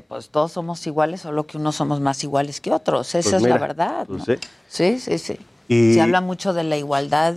pues todos somos iguales, solo que unos somos más iguales que otros. Esa Pues es la verdad. pues ¿no? sí. Sí, sí, sí. Y- Se habla mucho de la igualdad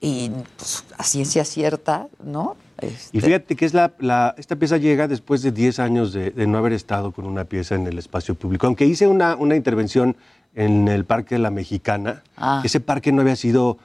y pues, a ciencia cierta, ¿no? Este, Y fíjate que es la, la- esta pieza llega después de 10 años de, de no haber estado con una pieza en el espacio público. Aunque hice una, una intervención en el Parque de la Mexicana, Ah. ese parque no había sido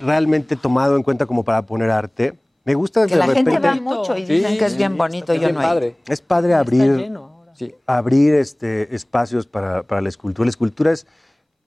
realmente tomado en cuenta como para poner arte. Me gusta que de la gente va mucho y dicen que es bien bonito. Yo no ido. Es padre abrir, abrir este, espacios para, para la escultura. La escultura es,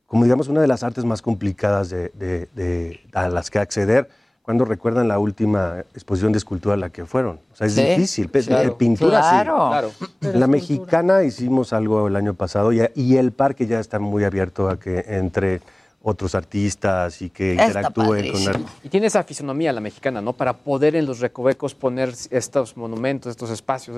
como digamos, una de las artes más complicadas de, de- de- a las que acceder. Cuando recuerdan la última exposición de escultura a la que fueron. O sea, es Sí, difícil. Claro. de pintura sí. Claro. Claro. En la mexicana hicimos algo el año pasado y, y el parque ya está muy abierto a que entre otros artistas y que interactúen con arte. Y tiene esa fisonomía la mexicana, ¿no? Para poder en los recovecos poner estos monumentos, estos espacios,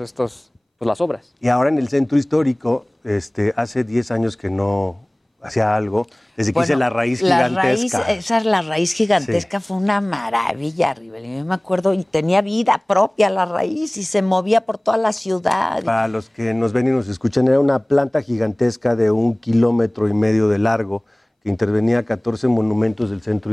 estos, pues las obras. Y ahora en el centro histórico, este, hace 10 años que no hacía algo, desde que Bueno, hice la raíz la gigantesca. raíz, esa la raíz gigantesca fue una maravilla, Rivel. Yo me acuerdo y tenía vida propia la raíz y se movía por toda la ciudad. Para los que nos ven y nos escuchan, era una planta gigantesca de un kilómetro y medio de largo que intervenía 14 monumentos del centro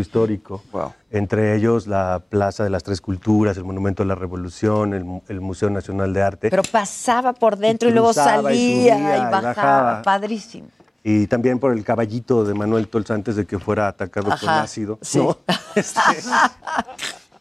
histórico, entre ellos la Plaza de las Tres Culturas, el Monumento de la Revolución, el, mu- el Museo Nacional de Arte. Pero pasaba por dentro y, luego y salía subía y y bajaba. bajaba. Padrísimo. Y también por el caballito de Manuel Tolz antes de que fuera atacado con Ajá, ácido. sí. ¿no? Este,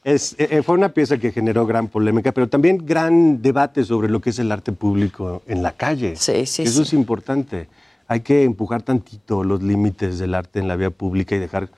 es- eh, fue una pieza que generó gran polémica, pero también gran debate sobre lo que es el arte público en la calle. Sí, sí, Eso sí. es importante. Hay que empujar tantito los límites del arte en la vía pública y dejar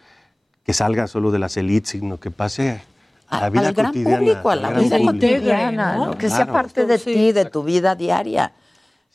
que salga solo de las élites, sino que pase a la vida al gran cotidiana. público, a la vida cotidiana, ¿no? que sea Claro. parte de ti, de tu vida diaria.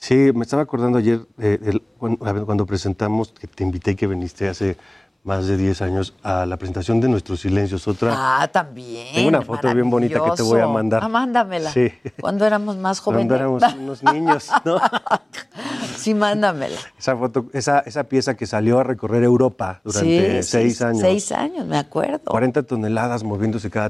Sí, me estaba acordando ayer, eh, cuando, presentamos, que te invité y que viniste hace más de 10 años a la presentación de Nuestros Silencios. Otra, Ah, también. Tengo una foto bien bonita que te voy a mandar. Ah, mándamela. Sí. Cuando éramos más jóvenes. cuando éramos unos niños, ¿no? sí, mándamela. Esa, foto, esa, esa pieza que salió a recorrer Europa durante Sí, seis sí, años. Seis años, me acuerdo. 40 toneladas moviéndose cada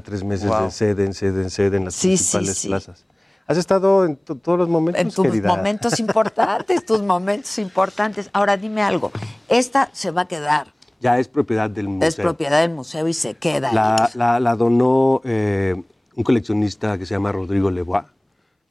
tres meses Wow. de sede en sede en sede en las Sí, sí, principales sí. plazas. ¿Has estado en to- todos los momentos, En tus querida? momentos importantes, tus momentos importantes. Ahora dime algo. Esta se va a quedar. Ya es propiedad del museo. Es propiedad del museo y se queda. la- la donó eh, un coleccionista que se llama Rodrigo Lebois.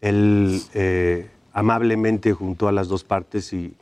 Él eh, amablemente juntó a las dos partes y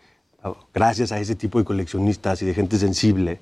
oh, gracias a ese tipo de coleccionistas y de gente sensible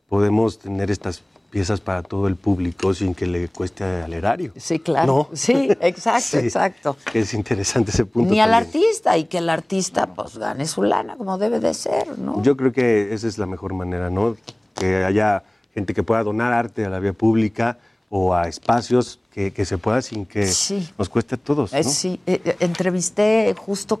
podemos tener estas piezas para todo el público sin que le cueste al erario. Sí, claro. ¿No? Sí, exacto, Sí, exacto. que es interesante ese punto. Ni al artista y que el artista pues gane su lana como debe de ser, ¿no? Yo creo que esa es la mejor manera, ¿no? Que haya gente que pueda donar arte a la vía pública o a espacios que, que se pueda sin que Sí. nos cueste a todos. ¿no? Eh, sí, eh, eh, entrevisté justo,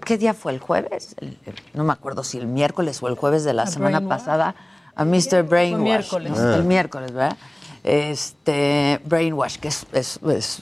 ¿qué día fue? ¿El jueves? El- el- no me acuerdo si el miércoles o el jueves de la ¿A semana pasada a Mr. Brainwash. miércoles. ¿no? Ah. El miércoles, ¿verdad? Este, Brainwash, que es, es- es-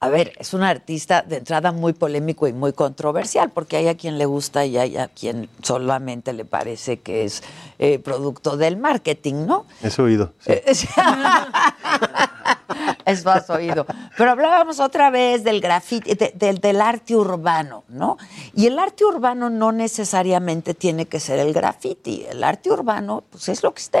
a ver, es un artista de entrada muy polémico y muy controversial, porque hay a quien le gusta y hay a quien solamente le parece que es eh, producto del marketing, ¿no? Eso he oído. sí. Eh, sí. es más oído. Pero hablábamos otra vez del grafiti, de- del- del arte urbano, ¿no? Y el arte urbano no necesariamente tiene que ser el graffiti. El arte urbano, pues es lo que está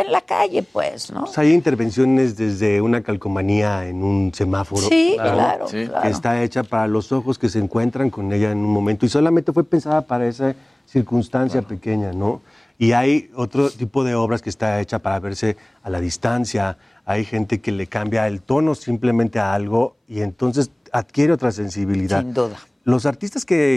en la calle, pues, ¿no? Pues hay intervenciones desde una calcomanía en un semáforo. Sí, claro, Sí. claro. Que está hecha para los ojos que se encuentran con ella en un momento y solamente fue pensada para esa circunstancia pequeña, ¿no? Y hay otro tipo de obras que está hecha para verse a la distancia. Hay gente que le cambia el tono simplemente a algo y entonces adquiere otra sensibilidad. Sin duda. Los artistas que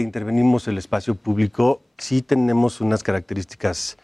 intervenimos en el espacio público sí tenemos unas características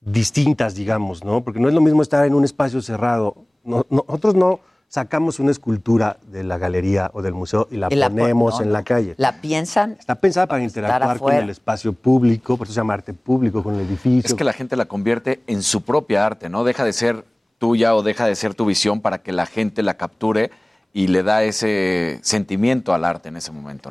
distintas, digamos, ¿no? Porque no es lo mismo estar en un espacio cerrado. No- nosotros no sacamos una escultura de la galería o del museo y la Y la pon- ponemos no, en no. la calle. La piensan. Está pensada para interactuar con el espacio público, por eso se llama arte público, con el edificio. Es que la gente la convierte en su propia arte, ¿no? Deja de ser tuya o deja de ser tu visión para que la gente la capture y le da ese sentimiento al arte en ese momento,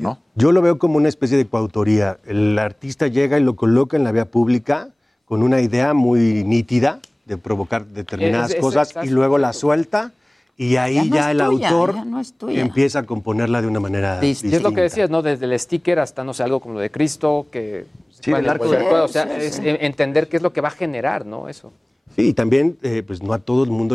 ¿no? Yo lo veo como una especie de coautoría. El artista llega y lo coloca en la vía pública con una idea muy nítida de provocar determinadas Es- es- cosas y luego la suelta y ahí Ya no el tuya, autor ya no empieza a componerla de una manera Y Y distinta. es lo que decías, ¿no? Desde el sticker hasta, no sé, algo como lo de Cristo, que... Sí, del arco de- todo, O sea, Sí, es sí. entender qué es lo que va a generar, ¿no? Eso. Sí, y también, eh, pues no a todo el mundo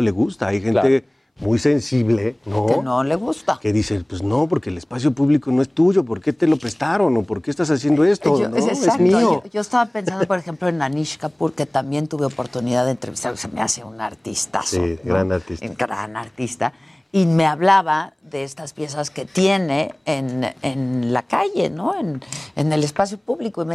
le gusta. Hay gente muy sensible, ¿no? Que no le gusta. Que dice, pues no, porque el espacio público no es tuyo, ¿por qué te lo prestaron? ¿O por qué estás haciendo esto? Yo- ¿no? es, Es, exacto. mío. Yo, yo estaba pensando, por ejemplo, en Anish Kapoor, que también tuve oportunidad de entrevistar. Se me hace un artistazo. Sí, ¿no? gran artista. Un Gran artista. Y me hablaba de estas piezas que tiene en, en la calle, ¿no? En, en el espacio público. Y me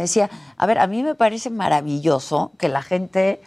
decía, a ver, a mí me parece maravilloso que la gente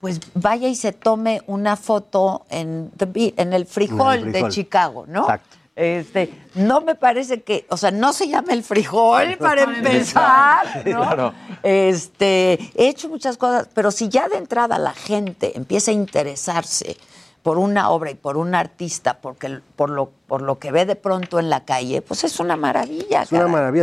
pues vaya y se tome una foto en, the en el frijol, En el de. Chicago, ¿no? Exacto. Este, no me parece que, o sea, no se llama el frijol para empezar, ¿no? Claro. Este, he hecho muchas cosas, pero si ya de entrada la gente empieza a interesarse por una obra y por un artista, porque por lo, por lo que ve de pronto en la calle, pues es una maravilla. Es una maravilla.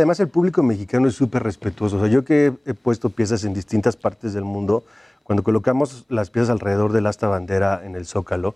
Además, el público mexicano es súper respetuoso. O sea, yo que he puesto piezas en distintas partes del mundo, cuando colocamos las piezas alrededor del asta bandera en el Zócalo,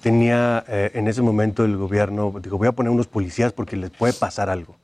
tenía eh, en ese momento el gobierno, digo, voy a poner unos policías porque les puede pasar algo.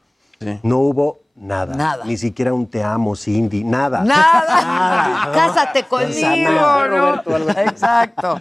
No hubo nada. Nada. Ni siquiera un te amo, Cindy, nada. Nada. Cásate conmigo, ¿no? Exacto.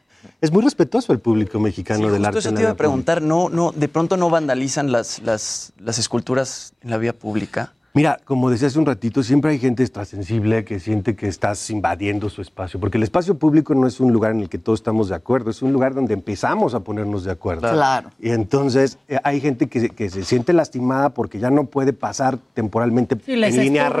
Es muy respetuoso el público mexicano Sí, del arte. eso te iba a pública. preguntar, ¿no, no, de pronto no vandalizan las, las, las esculturas en la vía pública? Mira, como decía hace un ratito, siempre hay gente extrasensible que siente que estás invadiendo su espacio, porque el espacio público no es un lugar en el que todos estamos de acuerdo, es un lugar donde empezamos a ponernos de acuerdo. Claro. Y entonces eh, hay gente que, se- que se siente lastimada porque ya no puede pasar temporalmente Sí, en línea estorba.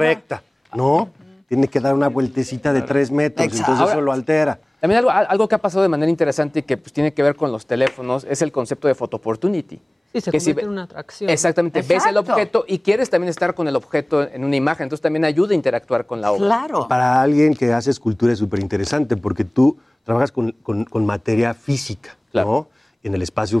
recta, ¿no? Tiene que dar una vueltecita de tres metros, Exacto. entonces Ahora- eso lo altera. También algo, algo que ha pasado de manera interesante y que pues, tiene que ver con los teléfonos es el concepto de photo opportunity. Sí, se Que si convierte ve- en una atracción. Exactamente, ves el Exacto. objeto y quieres también estar con el objeto en una imagen, entonces también ayuda a interactuar con la obra. Claro. Para alguien que hace escultura es súper interesante porque tú trabajas con, con- con materia física, ¿no? En el espacio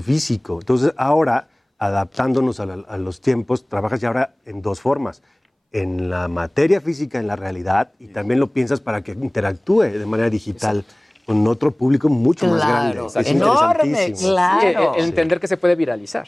físico. Entonces, ahora, adaptándonos a, la- a los tiempos, trabajas ya ahora en dos formas. En la materia física, en la realidad, y también lo piensas para que interactúe de manera digital con otro público mucho más grande. Claro, Es enorme, claro. Sí, el- el entender que se puede viralizar.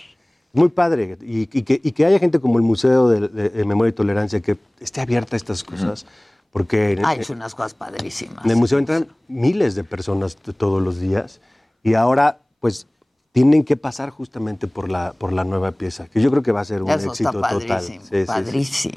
Muy padre. Y, y que, y que haya gente como el Museo de, de- de Memoria y Tolerancia que esté abierta a estas cosas. Porque en- Ha hecho unas cosas padrísimas. en el museo entran miles de personas todos los días y ahora pues tienen que pasar justamente por la, por la nueva pieza, que yo creo que va a ser un Eso éxito está total. padrísimo, Sí, sí, sí.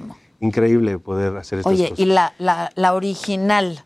Increíble poder hacer estas Oye, cosas. ¿y la, la, la original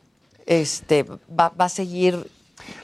este, va, va a seguir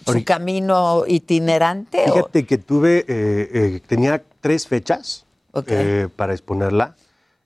su camino itinerante? o- Fíjate que tuve, eh, eh, tenía tres fechas eh, para exponerla.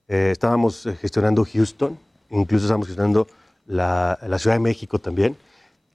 Eh, estábamos gestionando Houston, incluso estábamos gestionando la, la Ciudad de México también.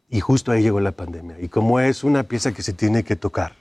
Y justo ahí llegó la pandemia. Y como es una pieza que se tiene que tocar,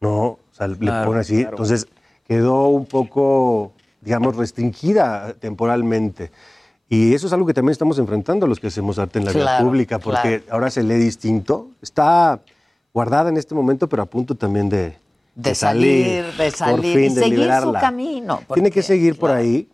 ¿no? O sea, le pone así. claro. Entonces quedó un poco, digamos, restringida temporalmente. Y eso es algo que también estamos enfrentando los que hacemos arte en la vida Claro, pública, porque claro. ahora se lee distinto. Está guardada en este momento, pero a punto también de, De salir, de por salir, fin, y de seguir su liberarla. camino, Tiene que porque, seguir por ahí.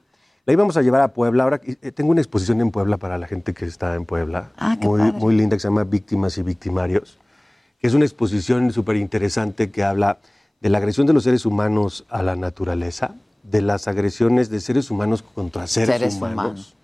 La íbamos a llevar a Puebla. Ahora eh, tengo una exposición en Puebla para la gente que está en Puebla. Ah, muy, padre. muy linda que se llama Víctimas y Victimarios. Que es una exposición súper interesante que habla de la agresión de los seres humanos a la naturaleza, de las agresiones de seres humanos contra seres, Seres humanos. humanos.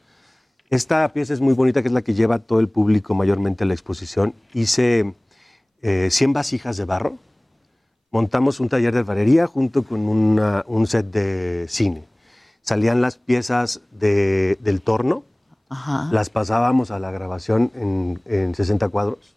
Esta pieza es muy bonita, que es la que lleva todo el público mayormente a la exposición. Hice eh, 100 vasijas de barro. Montamos un taller de alfarería junto con una- un set de cine. Salían las piezas de- del torno, Ajá. las pasábamos a la grabación en, en 60 cuadros.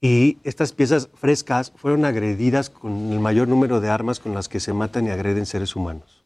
Y estas piezas frescas fueron agredidas con el mayor número de armas con las que se matan y agreden seres humanos.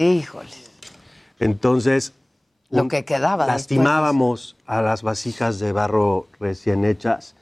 Híjole. Entonces, Lo que quedaba después. lastimábamos a las vasijas de barro recién hechas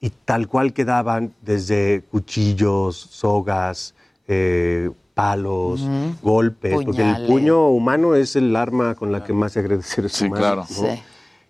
y tal cual quedaban desde cuchillos, sogas, eh, palos, golpes, porque el puño humano es el arma con la que más se agrede seres Sí, claro. ¿no? Sí.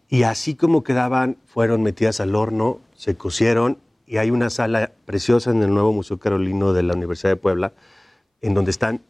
Y así como quedaban, fueron metidas al horno, se cocieron y hay una sala preciosa en el nuevo Museo Carolino de la Universidad de Puebla, en donde están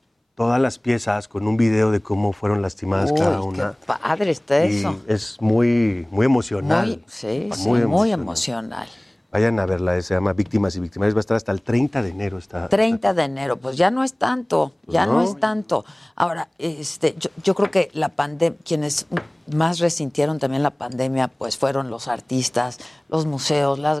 todas las piezas con un video de cómo fueron lastimadas Uy, cada qué una. padre está Y eso. es muy, muy emocional. Muy, sí, sí, Muy muy, emocional. Vayan a verla, eh, se llama Víctimas y Victimarios. Va a estar hasta el 30 de enero. Está, 30 de enero, pues ya no es tanto, ya no. no. es tanto. Ahora, este, yo, yo creo que la pandemia, quienes más resintieron también la pandemia, pues fueron los artistas, los museos, las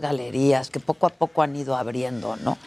galerías, que poco a poco han ido abriendo, ¿no?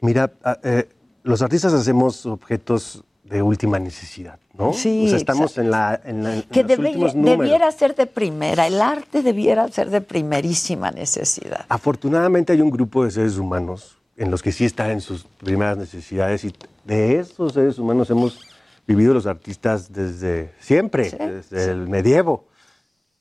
Mira, ah, eh, los artistas hacemos objetos de última necesidad, ¿no? Sí, O sea, estamos en, la, en, la- en Que los debe- últimos números. debiera ser de primera, el arte debiera ser de primerísima necesidad. Afortunadamente hay un grupo de seres humanos en los que sí está en sus primeras necesidades y de esos seres humanos hemos vivido los artistas desde siempre, Sí, desde el medievo.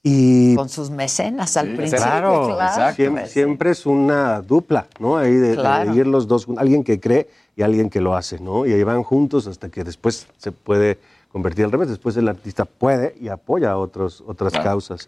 Y Con sus mecenas al Sí, principio, claro, claro. siempre, siempre es una dupla, ¿no? Ahí de, de Claro. ir los dos, alguien que cree y alguien que lo hace, ¿no? Y ahí van juntos hasta que después se puede convertir al revés, después el artista puede y apoya a otros, otras Claro. causas.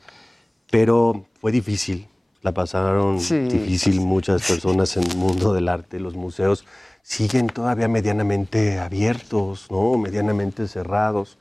Pero fue difícil, la pasaron Sí. difícil muchas personas en el mundo del arte, los museos siguen todavía medianamente abiertos, ¿no? Medianamente cerrados.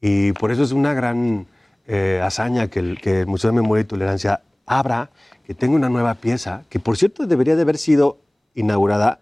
Y por eso es una gran eh, hazaña que el, que el Museo de Memoria y Tolerancia abra, que tenga una nueva pieza, que por cierto debería de haber sido inaugurada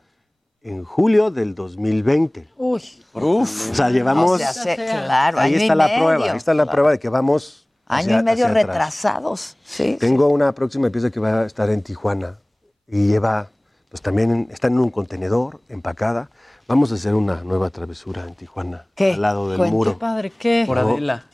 en julio del 2020. Uy. O sea, llevamos... O sea, se- claro, ahí año está la medio. prueba, ahí está la prueba de que vamos... Año hacia- y medio retrasados, sí. Tengo una próxima pieza que va a estar en Tijuana y lleva, pues también está en un contenedor, empacada. Vamos a hacer una nueva travesura en Tijuana, ¿Qué? al lado del Cuente. muro. Qué padre, ¿qué? Por No. Adela.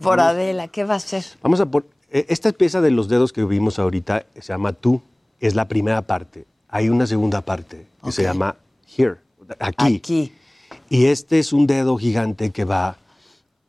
Por Adela, ¿qué va a hacer? Vamos a por, eh, esta pieza de los dedos que vimos ahorita se llama Tú, es la primera parte. Hay una segunda parte que se Ok. llama Here, aquí. Aquí. Y este es un dedo gigante que va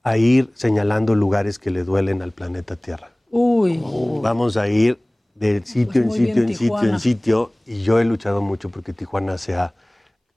a ir señalando lugares que le duelen al planeta Tierra. Uy. Vamos a ir de sitio en Pues muy sitio, bien, en sitio, Tijuana. en sitio. Y yo he luchado mucho porque Tijuana sea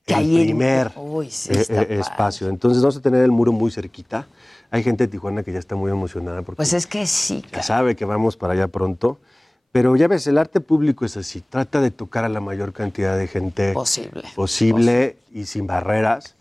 el primer Uy, sí, eh, eh, espacio. Entonces vamos a tener el muro muy cerquita. Hay gente de Tijuana que ya está muy emocionada porque Pues es que sí, ya sabe que vamos para allá pronto. Pero ya ves, el arte público es así. Trata de tocar a la mayor cantidad de gente Posible. posible y sin barreras.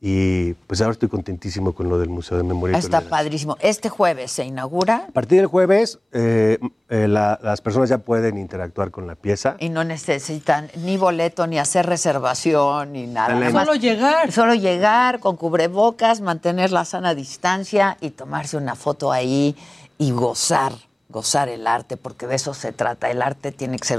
Y pues ahora estoy contentísimo con lo del Museo de Memoria y Está Tolerancia. padrísimo. Este jueves se inaugura A partir del jueves, eh, eh, la- las personas ya pueden interactuar con la pieza. y no necesitan ni boleto, ni hacer reservación, ni nada. Dale. Nada más- Solo llegar. Solo llegar con cubrebocas, mantener la sana distancia y tomarse una foto ahí y gozar, gozar el arte, porque de eso se trata. El arte tiene que ser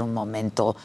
un momento,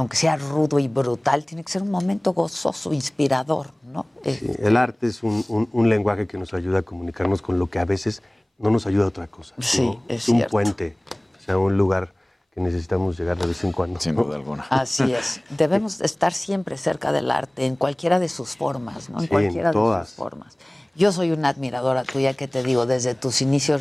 aunque sea rudo y brutal, tiene que ser un momento gozoso, inspirador, ¿no? Eh, Sí, el arte es un, un- un lenguaje que nos ayuda a comunicarnos con lo que a veces no nos ayuda a otra cosa. ¿no? Sí, es un cierto. puente, o sea, un lugar que necesitamos llegar de vez en cuando. Sin duda alguna. Así es. Debemos estar siempre cerca del arte, en cualquiera de sus formas, ¿no? En Sí, en cualquiera de todas. sus formas. Yo soy una admiradora tuya, que te digo, desde tus inicios,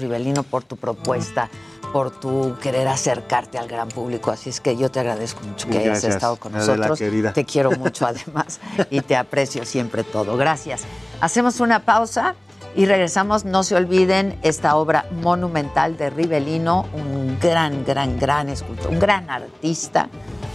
Rivelino, por tu propuesta, por tu querer acercarte al gran público. Así es que yo te agradezco mucho que hayas Gracias, estado con nosotros. querida. Te quiero mucho además y te aprecio siempre todo. Gracias. Hacemos una pausa y regresamos. No se olviden esta obra monumental de Rivelino, un gran, gran, gran escultor, un gran artista.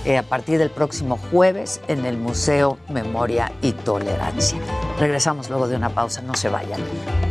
eh, a partir del próximo jueves en el Museo Memoria y Tolerancia. Regresamos luego de una pausa, no se vayan.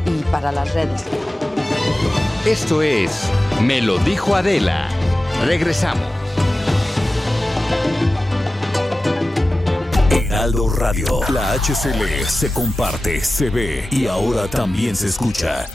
Y para las redes. Esto es Me lo dijo Adela. Regresamos. Heraldo Radio. La HCL se comparte, se ve y ahora también se escucha.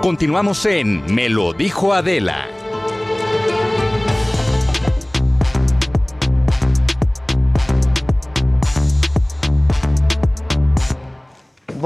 Continuamos en Me lo dijo Adela.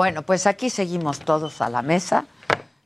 Bueno, pues aquí seguimos todos a la mesa,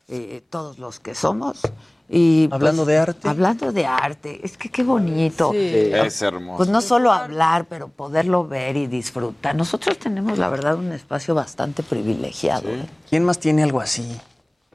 eh, todos los que somos. Y pues, Hablando de arte. Hablando de arte, es que qué bonito. Es hermoso. Pues no solo hablar, pero poderlo ver y disfrutar. Nosotros tenemos, la verdad, un espacio bastante privilegiado. ¿eh? ¿Quién más tiene algo así?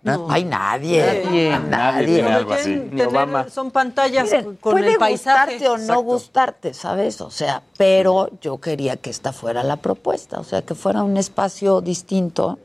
No hay nadie. Nadie. Nadie algo así. Ni Obama. son pantallas Miren, con puede el paisaje. gustarte o no gustarte, ¿sabes? O sea, pero yo quería que esta fuera la propuesta, o sea, que fuera un espacio distinto.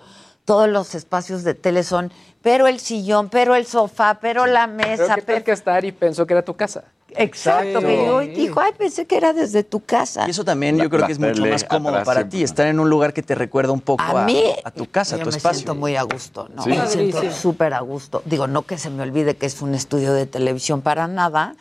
Todos los espacios de tele son, pero el sillón, pero el sofá, pero la Pero mesa. qué tal pero- que hasta Ari pensó que era tu casa. Exacto, que llegó y dijo, ay, pensé que era desde tu casa. Y eso también La- yo creo que es mucho más cómodo para ti, estar en un lugar que te recuerda un poco a, A mí, a tu casa, a yo tu me espacio. siento muy a gusto, ¿no? Sí. Me siento súper a gusto. Digo, no que se me olvide que es un estudio de televisión para nada,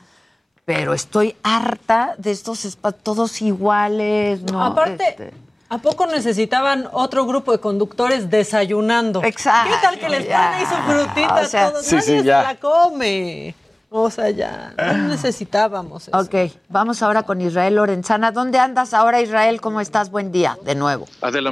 pero estoy harta de estos espacios todos iguales, ¿no? Aparte, Este, ¿a poco necesitaban otro grupo de conductores desayunando? Exacto, ¿Qué tal que les ya. ponen su frutita O sea, a todos? sí, Nadie sí, se ya. la come. O sea, ya, no necesitábamos eso. Ok, vamos ahora con Israel Lorenzana. ¿Dónde andas ahora, Israel? ¿Cómo estás? Buen día, de nuevo. Adela,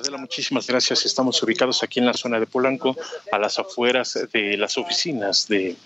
Adela, muchísimas gracias. Estamos ubicados aquí en la zona de Polanco, a las afueras de las oficinas de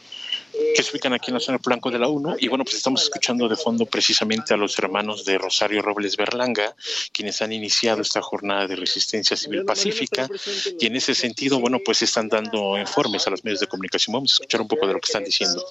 que se ubican aquí en la zona de Polanco de la 1. Y bueno, pues estamos escuchando de fondo precisamente a los hermanos de Rosario Robles Berlanga, quienes han iniciado esta jornada de resistencia civil pacífica. Y en ese sentido, bueno, pues están dando informes a los medios de comunicación. Vamos a escuchar un poco de lo que están diciendo.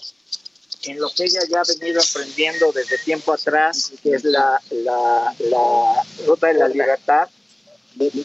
en lo que ella ya ha venido emprendiendo desde tiempo atrás, que es la, la, la ruta de la libertad.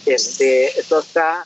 Este, esto está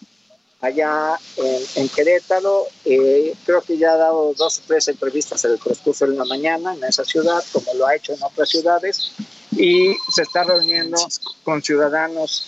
allá en, en Querétaro. Eh, creo que ya ha dado dos o tres entrevistas en el transcurso de la mañana en esa ciudad, como lo ha hecho en otras ciudades, y se está reuniendo con ciudadanos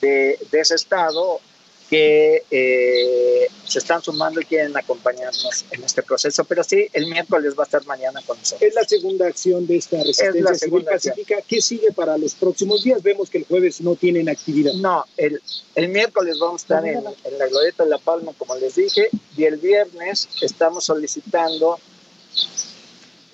de, de ese estado que eh, se están sumando y quieren acompañarnos en este proceso. Pero sí, el miércoles va a estar mañana con nosotros. Es la segunda acción de esta resistencia Es civil pacífica. ¿Qué sigue para los próximos días? Vemos que el jueves no tienen actividad. No, el, el miércoles vamos a estar en, en la Glorieta de La Palma, como les dije, y el viernes estamos solicitando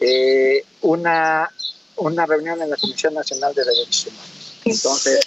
eh, una, una reunión en la Comisión Nacional de Derechos Humanos. Entonces,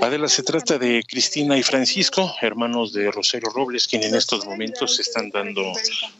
Adela, se trata de Cristina y Francisco, hermanos de Rosario Robles, quienes en estos momentos están dando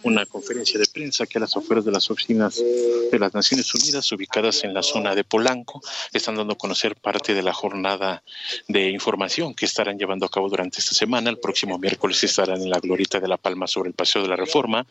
una conferencia de prensa que a las afueras de las oficinas de las Naciones Unidas, ubicadas en la zona de Polanco, están dando a conocer parte de la jornada de información que estarán llevando a cabo durante esta semana. El próximo miércoles estarán en la Glorita de La Palma sobre el Paseo de la Reforma,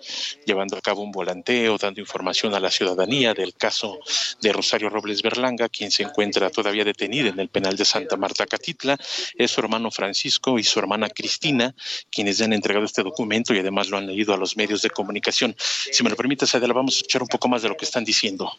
llevando a cabo un volanteo, dando información a la ciudadanía del caso de Rosario Robles Berlanga, quien se encuentra todavía detenida en el penal de Santa Marta, Catitla. Es su hermano Francisco y su hermana Cristina, quienes han entregado este documento y además lo han leído a los medios de comunicación. Si me lo permites, Adela, vamos a escuchar un poco más de lo que están diciendo.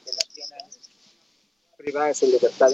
privada de su libertad.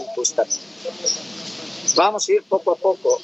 Vamos a ir poco a poco.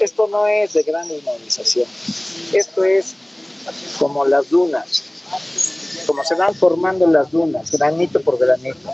Esto no es de gran inmovilización. Esto es como las dunas, como se van formando las dunas, granito por granito.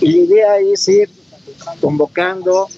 Y la idea es ir convocando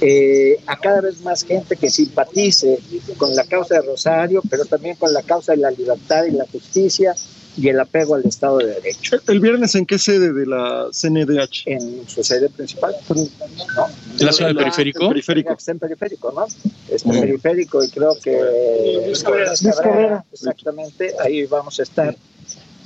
eh, a cada vez más gente que simpatice con la causa de Rosario, pero también con la causa de la libertad y la justicia y el apego al Estado de Derecho. ¿El viernes en qué sede de la CNDH? En su sede principal, ¿no? ¿En la zona del periférico? Periférico. Está en periférico, ¿no? Este periférico y creo que... Luis Carrera. Luis. Exactamente, ahí vamos a estar.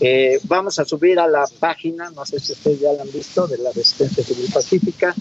Eh, vamos a subir a la página, no sé si ustedes ya la han visto, de la Resistencia Civil Pacífica,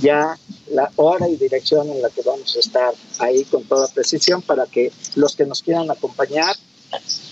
ya la hora y dirección en la que vamos a estar ahí con toda precisión para que los que nos quieran acompañar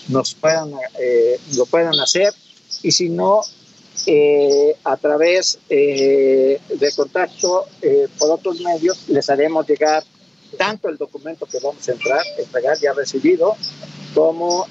nos puedan, eh, lo puedan hacer. Y si no, eh, a través eh, de contacto por otros medios les haremos llegar tanto el documento que vamos a entrar, entregar ya recibido, como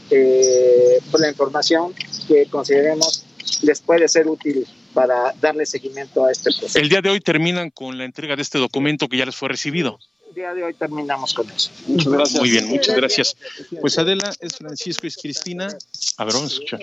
por la información que consideremos les puede ser útil para darle seguimiento a este proceso. El día de hoy terminan con la entrega de este documento que ya les fue recibido. El día de hoy terminamos con eso. Muchas gracias. Muy bien, muchas gracias. Pues Adela, es Francisco y es Cristina. A ver, vamos a escuchar.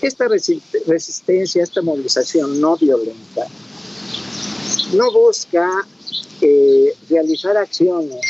Esta resistencia, esta movilización no violenta, no busca eh, realizar acciones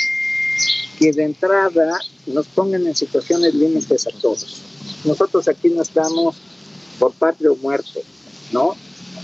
que de entrada nos pongan en situaciones límites a todos. Nosotros aquí no estamos por patria o muerte, ¿no?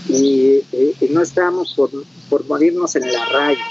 Y, no estamos por, por, morirnos en la raya.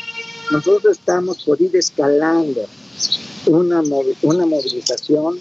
Nosotros estamos por ir escalando una, una movilización,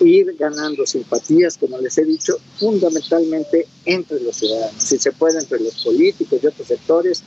ir ganando simpatías, como les he dicho, fundamentalmente entre los ciudadanos, si se puede entre los políticos y otros sectores,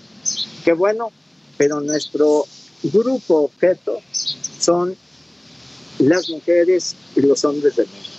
qué bueno, pero nuestro grupo objeto son las mujeres y los hombres de México.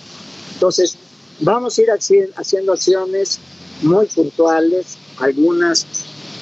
Entonces, Vamos a ir haciendo acciones muy puntuales, algunas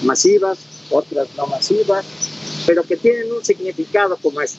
masivas, otras no masivas, pero que tienen un significado como es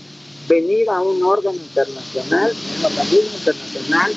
venir a un órgano internacional, un organismo internacional,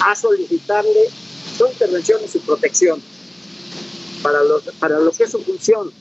a solicitarle su intervención y su protección para, para lo que es su función,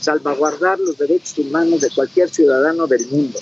salvaguardar los derechos humanos de cualquier ciudadano del mundo,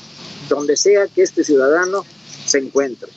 donde sea que este ciudadano se encuentre.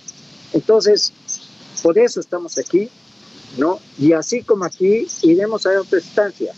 Entonces, por eso estamos aquí, ¿no? Y así como aquí, iremos a otra instancia.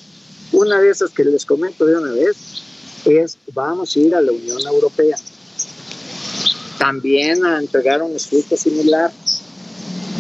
Una de esas que les comento de una vez es, vamos a ir a la Unión Europea. También a entregar un escrito similar.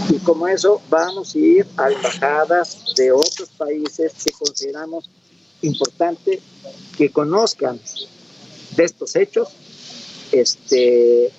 Y como eso, vamos a ir a embajadas de otros países que consideramos importante que conozcan estos hechos este,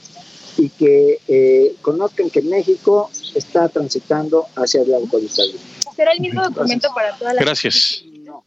y que eh, conozcan que México está transitando hacia el autoritarismo. ¿Será el mismo documento para todas las... Gracias. No,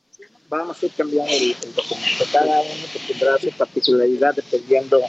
vamos a ir cambiando el, documento. Cada uno tendrá su particularidad dependiendo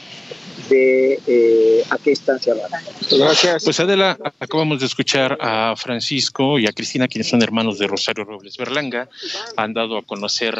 de eh, a qué instancia va. Gracias. Pues Adela, acabamos de escuchar a Francisco y a Cristina, quienes son hermanos de Rosario Robles Berlanga. Han dado a conocer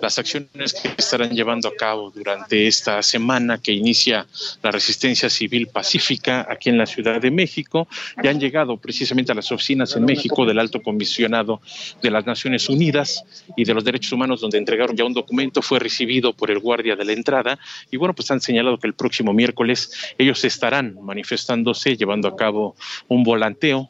las acciones que estarán llevando a cabo durante esta semana que inicia la resistencia civil pacífica aquí en la Ciudad de México y han llegado precisamente a las oficinas en México del alto comisionado de las Naciones Unidas y de los Derechos Humanos donde entregaron ya un documento, fue recibido por el guardia de la entrada y bueno, pues han señalado que el próximo miércoles ellos estarán manifestándose, llevando a cabo un volanteo,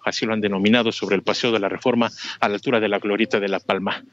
así lo han denominado, sobre el paseo de la reforma a la altura de la glorita de La Palma.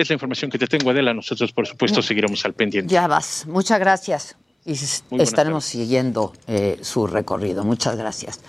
Es la información que te tengo, Adela. Nosotros, por supuesto, seguiremos al pendiente. Ya vas. Muchas gracias. Y estaremos siguiendo eh, su recorrido. Muchas gracias.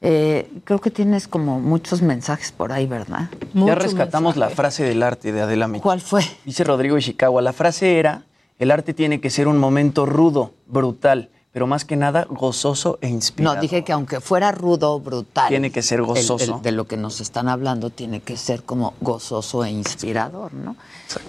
Eh, creo que tienes como muchos mensajes por ahí, ¿verdad? ya rescatamos la frase del arte de Adela Micha. ¿Cuál fue? Dice Rodrigo Ishikawa. La frase era: el arte tiene que ser un momento rudo, brutal, pero más que nada gozoso e inspirador. No, dije que aunque fuera rudo, brutal. Tiene que ser gozoso. de lo que nos están hablando tiene que ser como gozoso e inspirador, ¿no?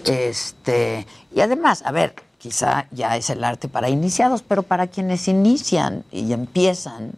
Este, y además, a ver, quizá ya es el arte para iniciados, pero para quienes inician y empiezan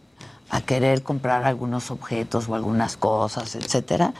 a querer comprar algunos objetos o algunas cosas, etcétera,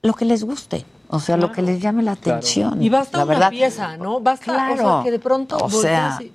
lo que les guste. O sea, lo que les llame la atención. Y basta la una verdad, pieza, ¿no? Basta claro, que de pronto o sea, y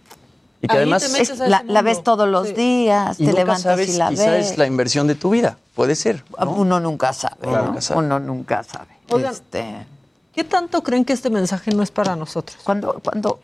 que además la, ves todos los días, te levantas y la quizá ves. es la inversión de tu vida, puede ser. Uno nunca sabe, uno nunca sabe. este... ¿Qué tanto creen que este mensaje no es para nosotros? Cuando, cuando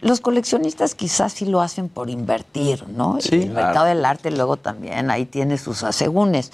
los coleccionistas quizás sí lo hacen por invertir, ¿no? Sí, el mercado del arte luego también ahí tiene sus asegúnes.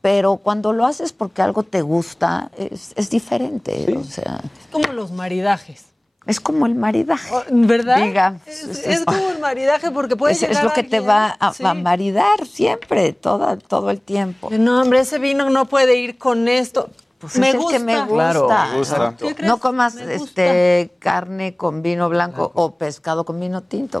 Pero cuando lo haces porque algo te gusta, es, es diferente. O sea, es como los maridajes. Es como el maridaje. Oh, ¿Verdad? Diga. Es, como el maridaje porque puede es, es lo que te va a, maridar siempre, todo, todo el tiempo. No, hombre, ese vino no puede ir con esto. Pues me, gusta. que me gusta. Claro, me gusta. No comas este carne con vino blanco o pescado con vino tinto,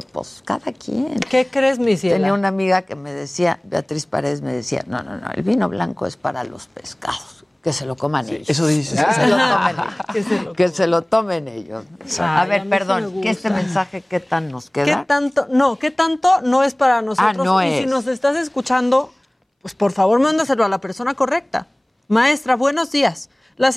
pues cada quien. ¿Qué crees, mi ciela? Tenía una amiga que me decía, Beatriz Paredes me decía, no, no, no, el vino blanco es para los pescados. Que se lo coman ellos. Eso dices. Que se lo tomen ellos. que se lo tomen ellos. a ver, a perdón, que este mensaje, ¿qué tan nos ¿Qué queda? tanto? No, ¿qué tanto no es para nosotros? Ah, no y es. si nos estás escuchando, pues por favor mándaselo a la persona correcta. Maestra, buenos días. Las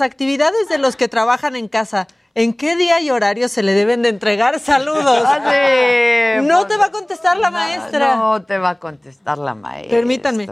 actividades de los que trabajan en casa, ¿en qué día y horario se le deben de entregar? Saludos. Ah, sí, no te va a contestar la maestra. No te va a contestar la maestra. Permítanme.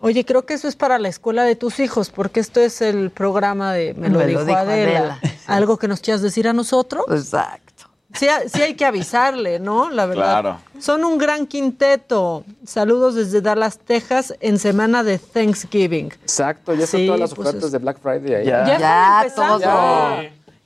Oye, creo que eso es para la escuela de tus hijos, porque esto es el programa de Me lo, Me lo dijo, dijo Adela. ¿Algo que nos quieras decir a nosotros? Exacto. Sí, ha- sí hay que avisarle, ¿no? La verdad. Claro. Son un gran quinteto. Saludos desde Dallas, Texas, en semana de Thanksgiving. Exacto, ya están Sí, todas las pues ofertas es- de Black Friday ahí. Ya, Ya, empezando. todo.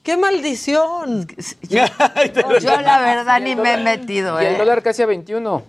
¡Qué maldición! Yo la verdad ni me he metido, Y el ¿eh? dólar casi a 21.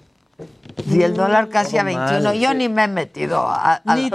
Y el dólar casi a No 21. mal, Yo ni me he metido. A, a- Ni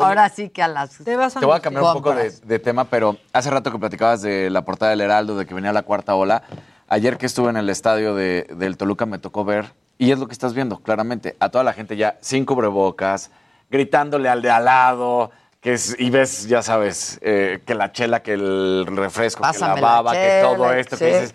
ahora sí que a las. Te vas a Te voy a cambiar un poco de, tema, pero hace rato que platicabas de la portada del Heraldo, de que venía la cuarta ola. Ayer que estuve en el estadio de- del Toluca me tocó ver, y es lo que estás viendo, claramente, a toda la gente ya sin cubrebocas, gritándole al de al lado, que es, y ves, ya sabes, eh, que la chela, que el refresco, Pásame que la la baba, que todo esto, sí. que dices,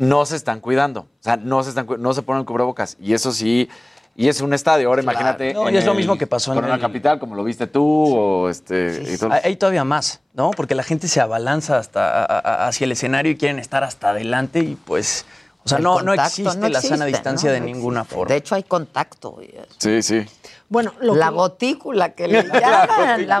no se están cuidando, o sea, no se están no se ponen cubrebocas, y eso sí... Y es un estadio, ahora imagínate. No, y es lo mismo que pasó en Corona el- Capital, como lo viste tú, o este. y. Hay hay todavía más, ¿no? Porque la gente se abalanza hasta a- a- hacia el escenario y quieren estar hasta adelante y pues, o sea, no, no existe no la sana distancia ¿no? de ninguna forma. De hecho, hay contacto. Sí, sí. Bueno, lo la que- gotícula que le llaman, la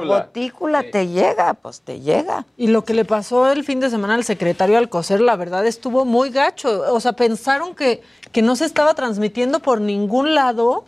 gotícula te llega, pues te llega. Y lo que le pasó el fin de semana al secretario Alcocer, la verdad estuvo muy gacho. O sea, pensaron que, que no se estaba transmitiendo por ningún lado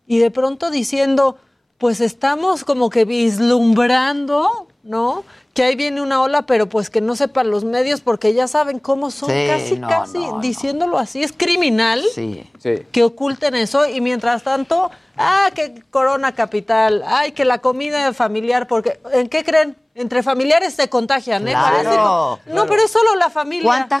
y de pronto diciendo, pues estamos como que vislumbrando, ¿no? Que ahí viene una ola, pero pues que no sepan los medios porque ya saben cómo son. Sí, casi, no, casi no, no. diciéndolo así. Es criminal. Sí. que oculten eso y mientras tanto, ah, que Corona Capital, ay, que la comida familiar, porque ¿en qué creen? Entre familiares se contagian, ¿eh? Claro, Parece No, claro. pero es solo la familia. ¿Cuánta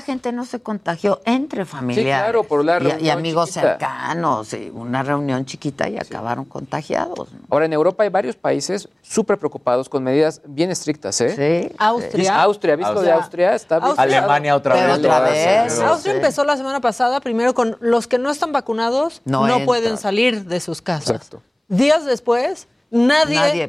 gente no se contagió entre familiares? claro, por la Y- y, reunión amigos chiquita. cercanos, y una reunión chiquita y acabaron contagiados. ¿no? Ahora, en Europa hay varios países súper preocupados con medidas bien estrictas, ¿eh? Sí. Austria. Austria, ¿viste lo de Austria? Está bien Austria. Alemania otra Pero vez. otra vez. pero- Austria empezó la semana pasada, primero con los que no están vacunados, No no, pueden salir de sus casas. Exacto. Días después, nadie,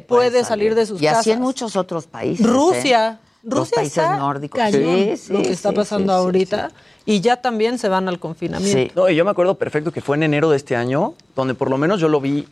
puede, salir. de sus y casas. así en muchos otros países. Rusia. ¿eh? Los Rusia países está nórdicos. cañón Sí, sí, lo que está sí, pasando sí, sí, ahorita. Y ya también se van al confinamiento. Sí. No, y yo me acuerdo perfecto que fue en enero de este año, donde por lo menos yo lo vi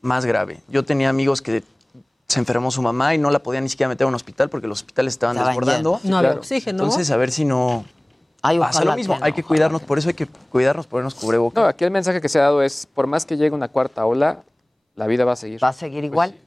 más grave. Yo tenía amigos que se enfermó su mamá y no la podían ni siquiera meter a un hospital porque los hospitales estaban Estaban desbordando. No había Claro. oxígeno. Entonces, a ver si no Ay, pasa lo mismo. que hay que cuidarnos, por eso hay que cuidarnos, ponernos cubrebocas. No, aquí el mensaje que se ha dado es, por más que llegue una cuarta ola, la vida va a seguir. Va a seguir igual.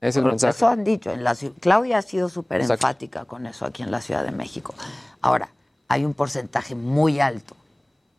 Es el mensaje. Eso han dicho. En la, ciu- Claudia ha sido súper enfática con eso aquí en la Ciudad de México. Ahora, hay un porcentaje muy alto,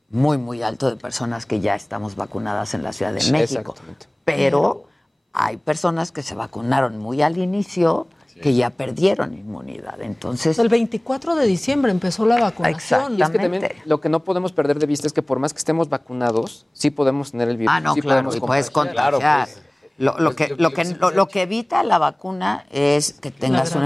muy, muy alto de personas que ya estamos vacunadas en la Ciudad de México. exactamente. Pero hay personas que se vacunaron muy al inicio que ya perdieron inmunidad. Entonces, El 24 de diciembre empezó la vacunación. Y es que también Exactamente. lo que no podemos perder de vista es que por más que estemos vacunados, sí podemos tener el virus. ah, no, sí claro, podemos y puedes contagiar. contagiar. pues, lo, lo que, lo, que, lo, lo que evita la vacuna es que tengas una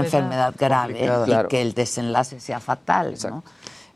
enfermedad grave y Claro. que el desenlace sea fatal, ¿no?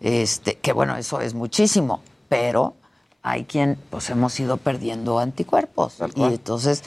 Este, que bueno, eso es muchísimo, pero hay quien, pues hemos ido perdiendo anticuerpos. Y entonces,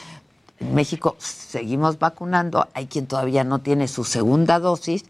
en México seguimos vacunando, hay quien todavía no tiene su segunda dosis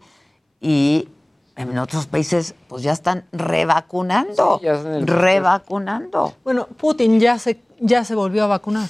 y en otros países, pues ya están revacunando, Sí, ya revacunando. Bueno, Putin ya se, ya se volvió a vacunar.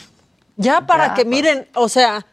Ya para Ya, que miren, o sea,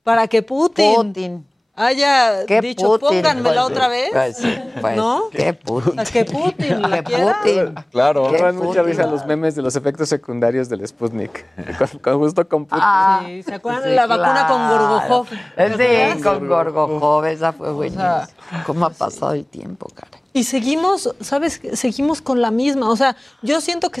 para que Putin, Putin. Haya ¿Qué dicho, Putin? pónganmela Pues, otra vez. pues, sí, pues, ¿No? ¿Qué Putin? A que Putin la ¿Qué quiera. Putin? Claro. Me dan Qué mucha Putin. risa los memes de los efectos secundarios del Sputnik. con, con- justo con Putin. Ah, Sí, ¿se acuerdan sí, la vacuna con. Gorgojov? Sí, con Gorgojov, esa fue buenísima. ¿Cómo ha pasado el tiempo, cara? Y seguimos, ¿sabes? Seguimos con la misma. O sea, yo siento que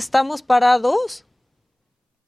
estamos parados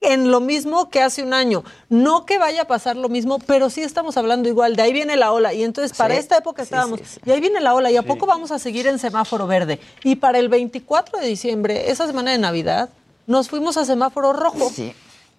en lo mismo que hace un año. No que vaya a pasar lo mismo, pero sí estamos hablando igual. De ahí viene la ola. Y entonces, para Sí, esta época sí, estábamos. sí. Y ahí viene la ola. ¿Y a poco vamos a seguir en semáforo verde? Y para el 24 de diciembre, esa semana de Navidad, nos fuimos a semáforo rojo. Sí.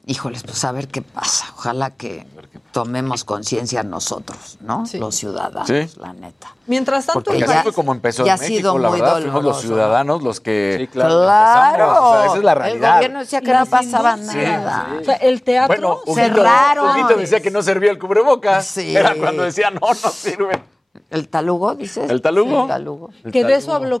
Híjoles, pues a ver qué pasa. Ojalá que tomemos conciencia nosotros, ¿no? Los ciudadanos, Sí. la neta. Mientras tanto, Porque el así ya- fue como empezó ya en ha sido México, la muy verdad, fuimos los ciudadanos los que Claro. empezamos. O sea, esa es la El realidad. gobierno decía que no pasaba nada. O sea, el teatro Bueno, cerraron. Decía que no servía el cubrebocas. Sí. Era cuando decía, no, no sirve. ¿El talugo, dices? ¿El talugo? El talugo. Que de eso habló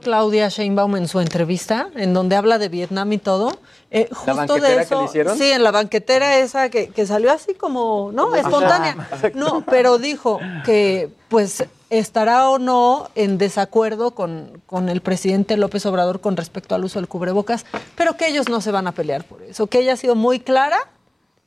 Claudia Sheinbaum en su entrevista, en donde habla de Vietnam y todo. Eh, justo banquetera de que eso. le hicieron? Sí, en la banquetera esa que, que salió así como, ¿no? Espontánea. No, pero dijo que pues estará o no en desacuerdo con, con el presidente López Obrador con respecto al uso del cubrebocas, pero que ellos no se van a pelear por eso, que ella ha sido muy clara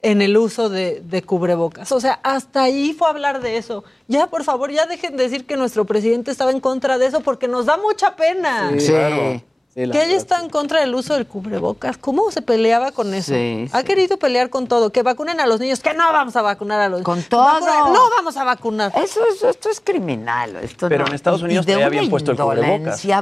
en el uso de, de cubrebocas. O sea, hasta ahí fue a hablar de eso. Ya, por favor, ya dejen de decir que nuestro presidente estaba en contra de eso porque nos da mucha pena. Sí. claro. Sí, la que ella está en contra del uso del cubrebocas. ¿Cómo se peleaba con eso? Sí, ha querido pelear con todo. Que vacunen a los niños. Que no vamos a vacunar a los niños. Con todo. Vacunar- No vamos a vacunar. Eso, eso- esto es criminal. Esto Pero no- en Estados Unidos de una habían puesto el cubrebocas. indolencia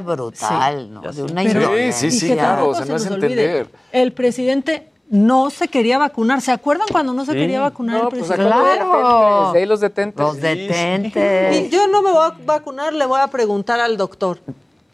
brutal, ¿no? De una Pero- indolencia. Sí, sí, y que claro, tampoco o sea, se no es nos olvide. El presidente no se quería vacunar. ¿Se acuerdan cuando no se Sí. quería vacunar No, el pues presidente? acá Claro. los detentes, de ahí los detentes. Los detentes. Y yo no me voy a vacunar, le voy a preguntar al doctor.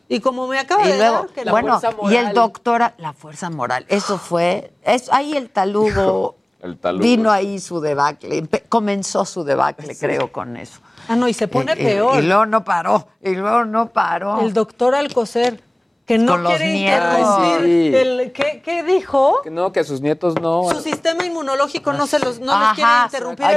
Y como me acaba Y de luego, dar que la bueno, fuerza y el moral- doctor, la fuerza moral, eso fue, es, ahí el talugo, El talugo. vino ahí su debacle, comenzó su debacle, creo, con eso. Ah, no, y se pone Y- y- peor. Y, luego no paró, y luego no paró. El doctor Alcocer, que no Con los quiere nietos. interrumpir. Ay, sí. el- ¿qué, qué dijo? Que no, que a sus nietos no. Su sistema inmunológico no se los no les Ajá, quiere interrumpir el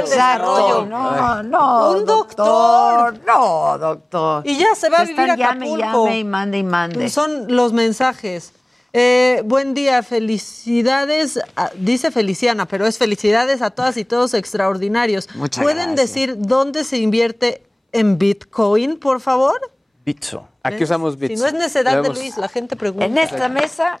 exacto. desarrollo. No, no, Un doctor, no, doctor. Y ya se va a Te vivir a están llame y Acapulco. llame y mande y mande. Son los mensajes. Eh, buen día, felicidades, a- dice Feliciana, pero es felicidades a todas y todos extraordinarios. Muchas ¿Pueden gracias. decir dónde se invierte en Bitcoin, por favor? Bitso. Aquí usamos bits. Si no es necedad de Luis, la gente pregunta. En esta mesa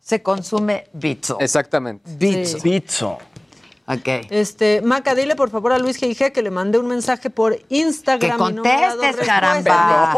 se consume bitso. Exactamente. Bitso. Bitso. Ok. Este, Maca, dile por favor a Luis G.I.G. que le mandé un mensaje por Instagram. Que no contestes, respuesta. caramba.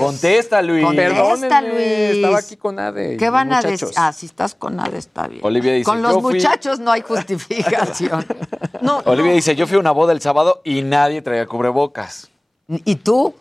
Contesta, Luis. Contesta, Luis. Estaba aquí con Ade. ¿Qué van a decir? Ah, si estás con Ade está bien. Olivia dice, con los "Yo fui-" muchachos no hay justificación. No, Olivia no. dice, yo fui a una boda el sábado y nadie traía cubrebocas. ¿Y tú?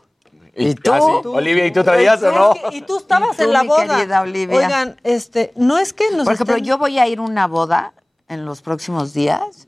¿Y tú? Ah, sí. Olivia, ¿y tú traías o no? que- y tú estabas ¿Y tú, en la mi boda. querida Olivia? Oigan, este, no es que nos Por ejemplo, estén- yo voy a ir a una boda en los próximos días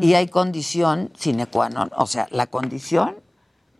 y hay condición sine qua non. O sea, la condición,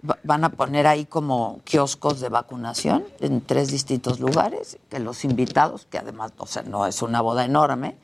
va- van a poner ahí como kioscos de vacunación en tres distintos lugares, que los invitados, que además, o sea, no es una boda enorme,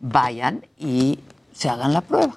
vayan y se hagan la prueba.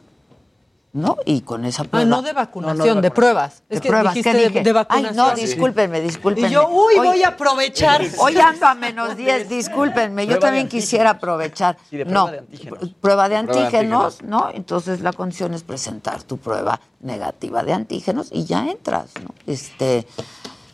¿No? Y con esa Ah, prueba. no de vacunación, de pruebas. De Es que pruebas, dijiste ¿qué de- dije? de vacunación. Ay, no, discúlpenme, discúlpenme. Y yo, uy, Hoy- voy a aprovechar. Hoy ando a menos 10, discúlpenme. Yo Prueba de también quisiera aprovechar. Sí, de no, prueba de antígenos. pr- prueba de Prueba de antígenos. ¿no? Entonces la condición es presentar tu prueba negativa de antígenos y ya entras, ¿no? Este,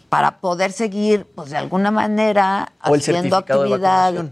para poder seguir, pues de alguna manera, O haciendo de actividad.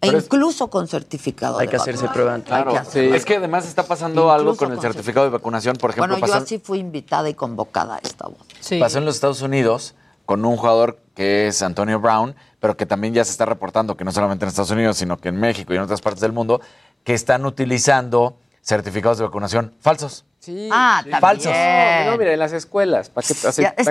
E incluso con certificado Hay de que hacerse prueba antes. Hay que Claro, es que además está pasando Incluso algo con el con certificado de vacunación. Por ejemplo, Bueno, yo así fui invitada y convocada a esta boda. Sí. pasó en los Estados Unidos con un jugador que es Antonio Brown, pero que también ya se está reportando que no solamente en Estados Unidos, sino que en México y en otras partes del mundo, que están utilizando certificados de vacunación falsos. Sí. Ah, sí. también. Falsos. No, no, mira, en las escuelas. ¿Para qué, así- Ya para qué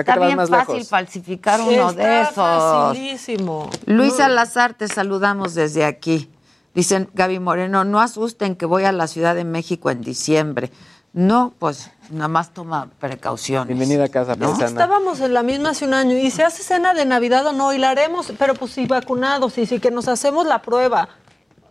está te vas bien más fácil lejos? falsificar uno Está de esos. facilísimo. Luis No, Salazar, te saludamos desde aquí. Dicen, Gaby Moreno, no asusten que voy a la Ciudad de México en diciembre. No, pues nada más toma precauciones. Bienvenida a casa, paisana. estábamos en la misma hace un año y se hace cena de Navidad o no, y la haremos, pero pues sí vacunados y sí que nos hacemos la prueba.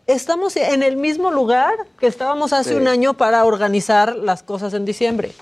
Estamos en el mismo lugar que estábamos hace Sí. un año para organizar las cosas en diciembre.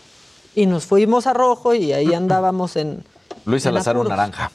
Y nos fuimos a Rojo y ahí andábamos en... Luis Salazar, un naranja.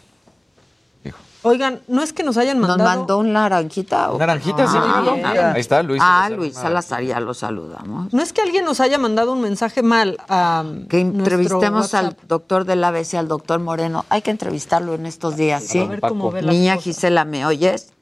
Oigan, no es que nos hayan ¿Nos mandado... mandó un naranjita? o- Naranjita, sí, Ah, bien. Ahí está, Luis Ah, Salazar, Luis Salazar, ya lo saludamos. No es que alguien nos haya mandado un mensaje mal a Que entrevistemos al doctor del ABC, al doctor Moreno. Hay que entrevistarlo en estos días, ¿sí? A ver cómo ve Niña. Gisela, ¿me oyes?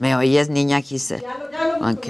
¿Me oyes, niña Gisela? Ok.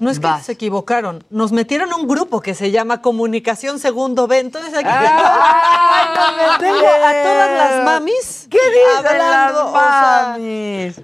No es que Vas. se equivocaron, nos metieron a un grupo que se llama Comunicación Segundo B. Entonces aquí ¡Ay, no me tengo a todas las mamis ¿Qué dicen hablando, las o sea, mamis?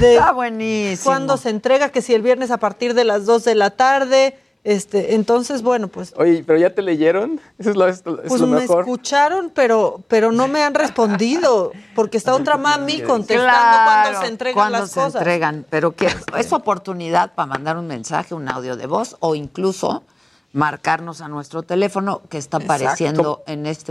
de Está buenísimo. cuándo se entrega, que si el viernes a partir de las 2 de la tarde, Este, entonces, bueno, pues. Oye, pero ya te leyeron. Eso es lo, es lo Pues me escucharon, pero, pero no me han respondido, porque está otra mami contestando Claro, cuando se entregan cuando las se cosas. entregan, pero que es oportunidad para mandar un mensaje, un audio de voz o incluso marcarnos a nuestro teléfono que está Exacto. apareciendo en este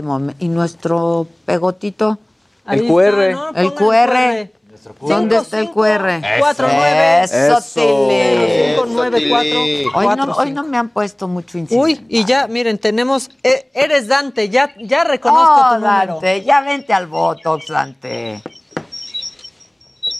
momento. Y nuestro pegotito. Ahí El está, QR. ¿no? El Pongan el QR. ¿Dónde está el QR? Cuatro, nueve. Eso, Eso. Tili. Cinco, nueve, cuatro, Hoy cuatro, no, hoy no me han puesto mucho incidencia. Uy, y ya, miren, tenemos. eh, eres Dante, ya, ya reconozco Oh, tu número. Dante, ya vente al Botox, Dante.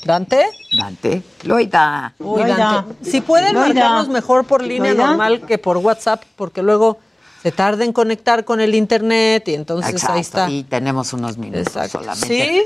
¿Dante? Dante. Loida. Uy, Dante. Si pueden Loida. marcarnos mejor por línea Loida. normal que por WhatsApp, porque luego se tarda en conectar con el internet y entonces Exacto, ahí está. Y tenemos unos minutos Exacto. solamente. ¿Sí?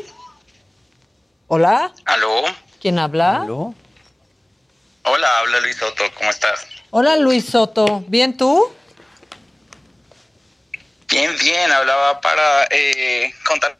¿Hola? ¿Aló? ¿Quién habla? Hola, habla Luis Soto, ¿cómo estás? Hola, Luis Soto. ¿Bien tú? Bien, bien, hablaba para eh, contar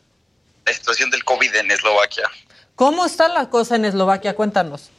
la situación del COVID en Eslovaquia. ¿Cómo está la cosa en Eslovaquia? Cuéntanos.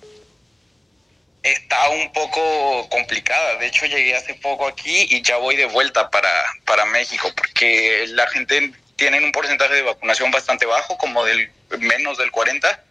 Está un poco complicada, de hecho llegué hace poco aquí y ya voy de vuelta para, para México porque la gente tiene un porcentaje de vacunación bastante bajo, como del menos del 40,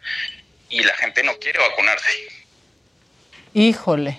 y la gente no quiere vacunarse. Híjole.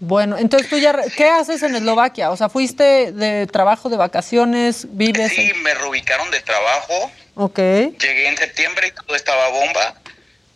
Bueno, entonces tú ya, ¿qué haces en Eslovaquia? O sea, fuiste de trabajo, de vacaciones, vives. Sí, me reubicaron de trabajo, Ok. Llegué en septiembre y todo estaba bomba.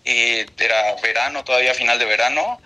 Y era verano, todavía final de verano.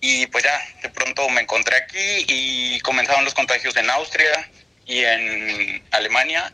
Y pues ya, de pronto me encontré aquí y comenzaron los contagios en Austria y en Alemania.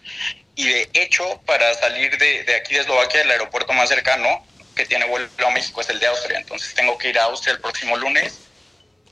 Y de hecho, para salir de, de aquí de Eslovaquia, el aeropuerto más cercano que tiene vuelo a México es el de Austria. Entonces tengo que ir a Austria el próximo lunes.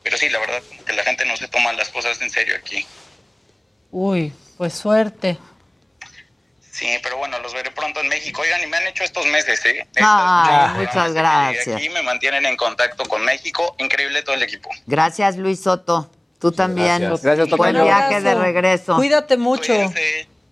Pero sí, la verdad, que la gente no se toma las cosas en serio aquí. Uy, pues suerte. Sí, pero bueno, los veré pronto en México. Oigan, y me han hecho estos meses, ¿eh? Muchas gracias. Aquí me mantienen en contacto con México. Increíble todo el equipo. Gracias, Luis Soto. Tú también. gracias. Gracias, Buen viaje de regreso. Cuídate mucho.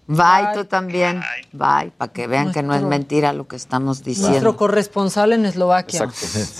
Bye, tú también. Bye, para que vean que no es Nuestro- mentira lo que estamos Nuestro diciendo. corresponsal en Eslovaquia,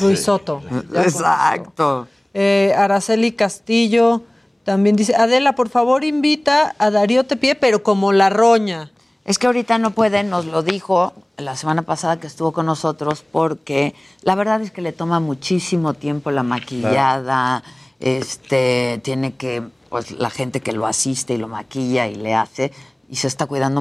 Luis Soto. Exacto. Eh, Araceli Castillo también dice, Adela, por favor invita a Darío Tepié, pero como la roña. Es que ahorita no pueden, nos lo dijo la semana pasada que estuvo con nosotros, porque la verdad es que le toma muchísimo tiempo la maquillada, este, tiene que, pues la gente que lo asiste y lo maquilla y le hace, y se está cuidando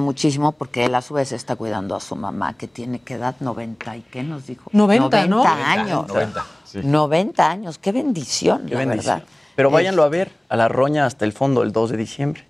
muchísimo porque él a su vez está cuidando a su mamá, que tiene que edad 90 y qué nos dijo. 90, ¿no? años. 90, 90 años, qué bendición, Qué la bendición. verdad. Pero váyanlo a ver, a la roña hasta el fondo el 2 de diciembre.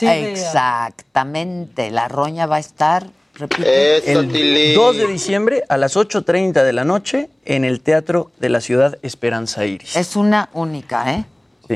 Exactamente, la roña va a estar, repite. El 2 de diciembre a las 8.30 de la noche en el Teatro de la Ciudad Esperanza Iris. Es una única, ¿eh?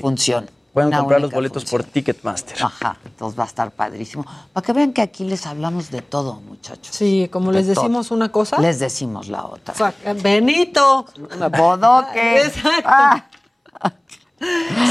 Función. Pueden comprar los boletos por Ticketmaster. Ajá, entonces va a estar padrísimo. Para que vean que aquí les hablamos de todo, muchachos. Sí, como De les decimos una cosa. Les decimos la otra. O sea, Benito. Bodoque. Exacto.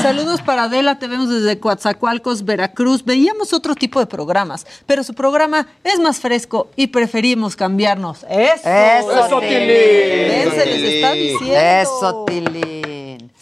Saludos para Adela, te vemos desde Coatzacoalcos, Veracruz. Veíamos otro tipo de programas, pero su programa es más fresco y preferimos cambiarnos. ¡Eso! Eso, Tilín. Ven, se les está diciendo. Eso, Tilín.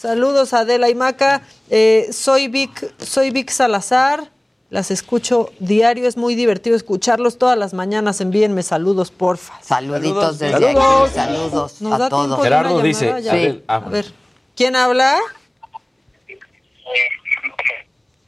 Saludos Adela y Maca. Eh, soy Vic, soy Vic Salazar. Las escucho diario, es muy divertido escucharlos todas las mañanas. Envíenme saludos, porfa. Saluditos desde Saludos. aquí. Saludos Nos a da todos. llamada ya. Sí. A ver, ¿quién habla?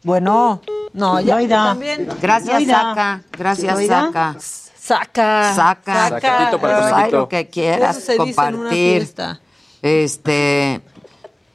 Bueno, no, ya Loida. también. Gracias, Loida. Saca. Gracias, Loida. Saca. Saca. Saca. Para tu Pues, lo que quieras, Eso se dice en una compartir. fiesta. Este,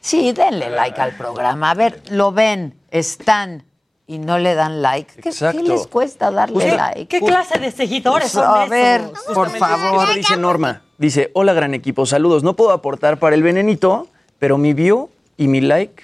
sí, denle like al programa. A ver, lo ven, están y no le dan like. ¿Qué, les cuesta darle Justo- like? ¿Qué clase de seguidores son A esos? ver, por favor. Dice Norma. Dice, hola gran equipo, saludos. No puedo aportar para el venenito, pero mi view y mi like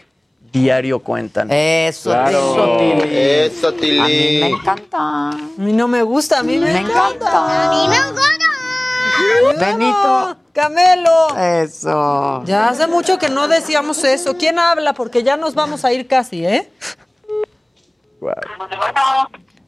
diario cuentan. Eso, Claro. Tilín. Eso, A mí me encanta. A mí no me gusta, a mí me, Me encanta. A mí me Benito. Camelo. Eso. Ya hace mucho que no decíamos eso. ¿Quién habla? Porque ya nos vamos a ir casi, ¿eh?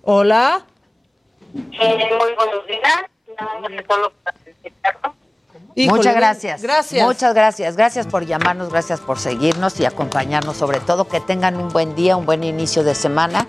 Hola. Eh, muy buenos días. Híjole, Muchas gracias. gracias. Muchas gracias. Gracias por llamarnos, gracias por seguirnos y acompañarnos. Sobre todo que tengan un buen día, un buen inicio de semana.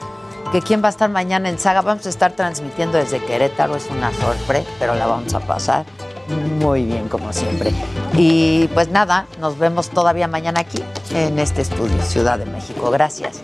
Que quién va a estar mañana en Saga. Vamos a estar transmitiendo desde Querétaro. Es una sorpresa, pero la vamos a pasar muy bien, como siempre. Y pues nada, nos vemos todavía mañana aquí en este estudio, Ciudad de México. Gracias.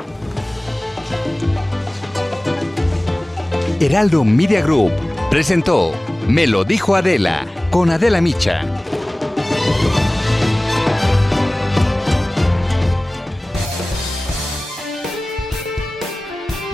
Heraldo Media Group presentó Me lo dijo Adela con Adela Micha.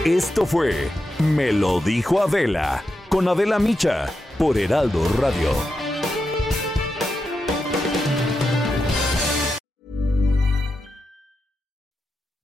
Esto fue Me lo dijo Adela con Adela Micha por Heraldo Radio.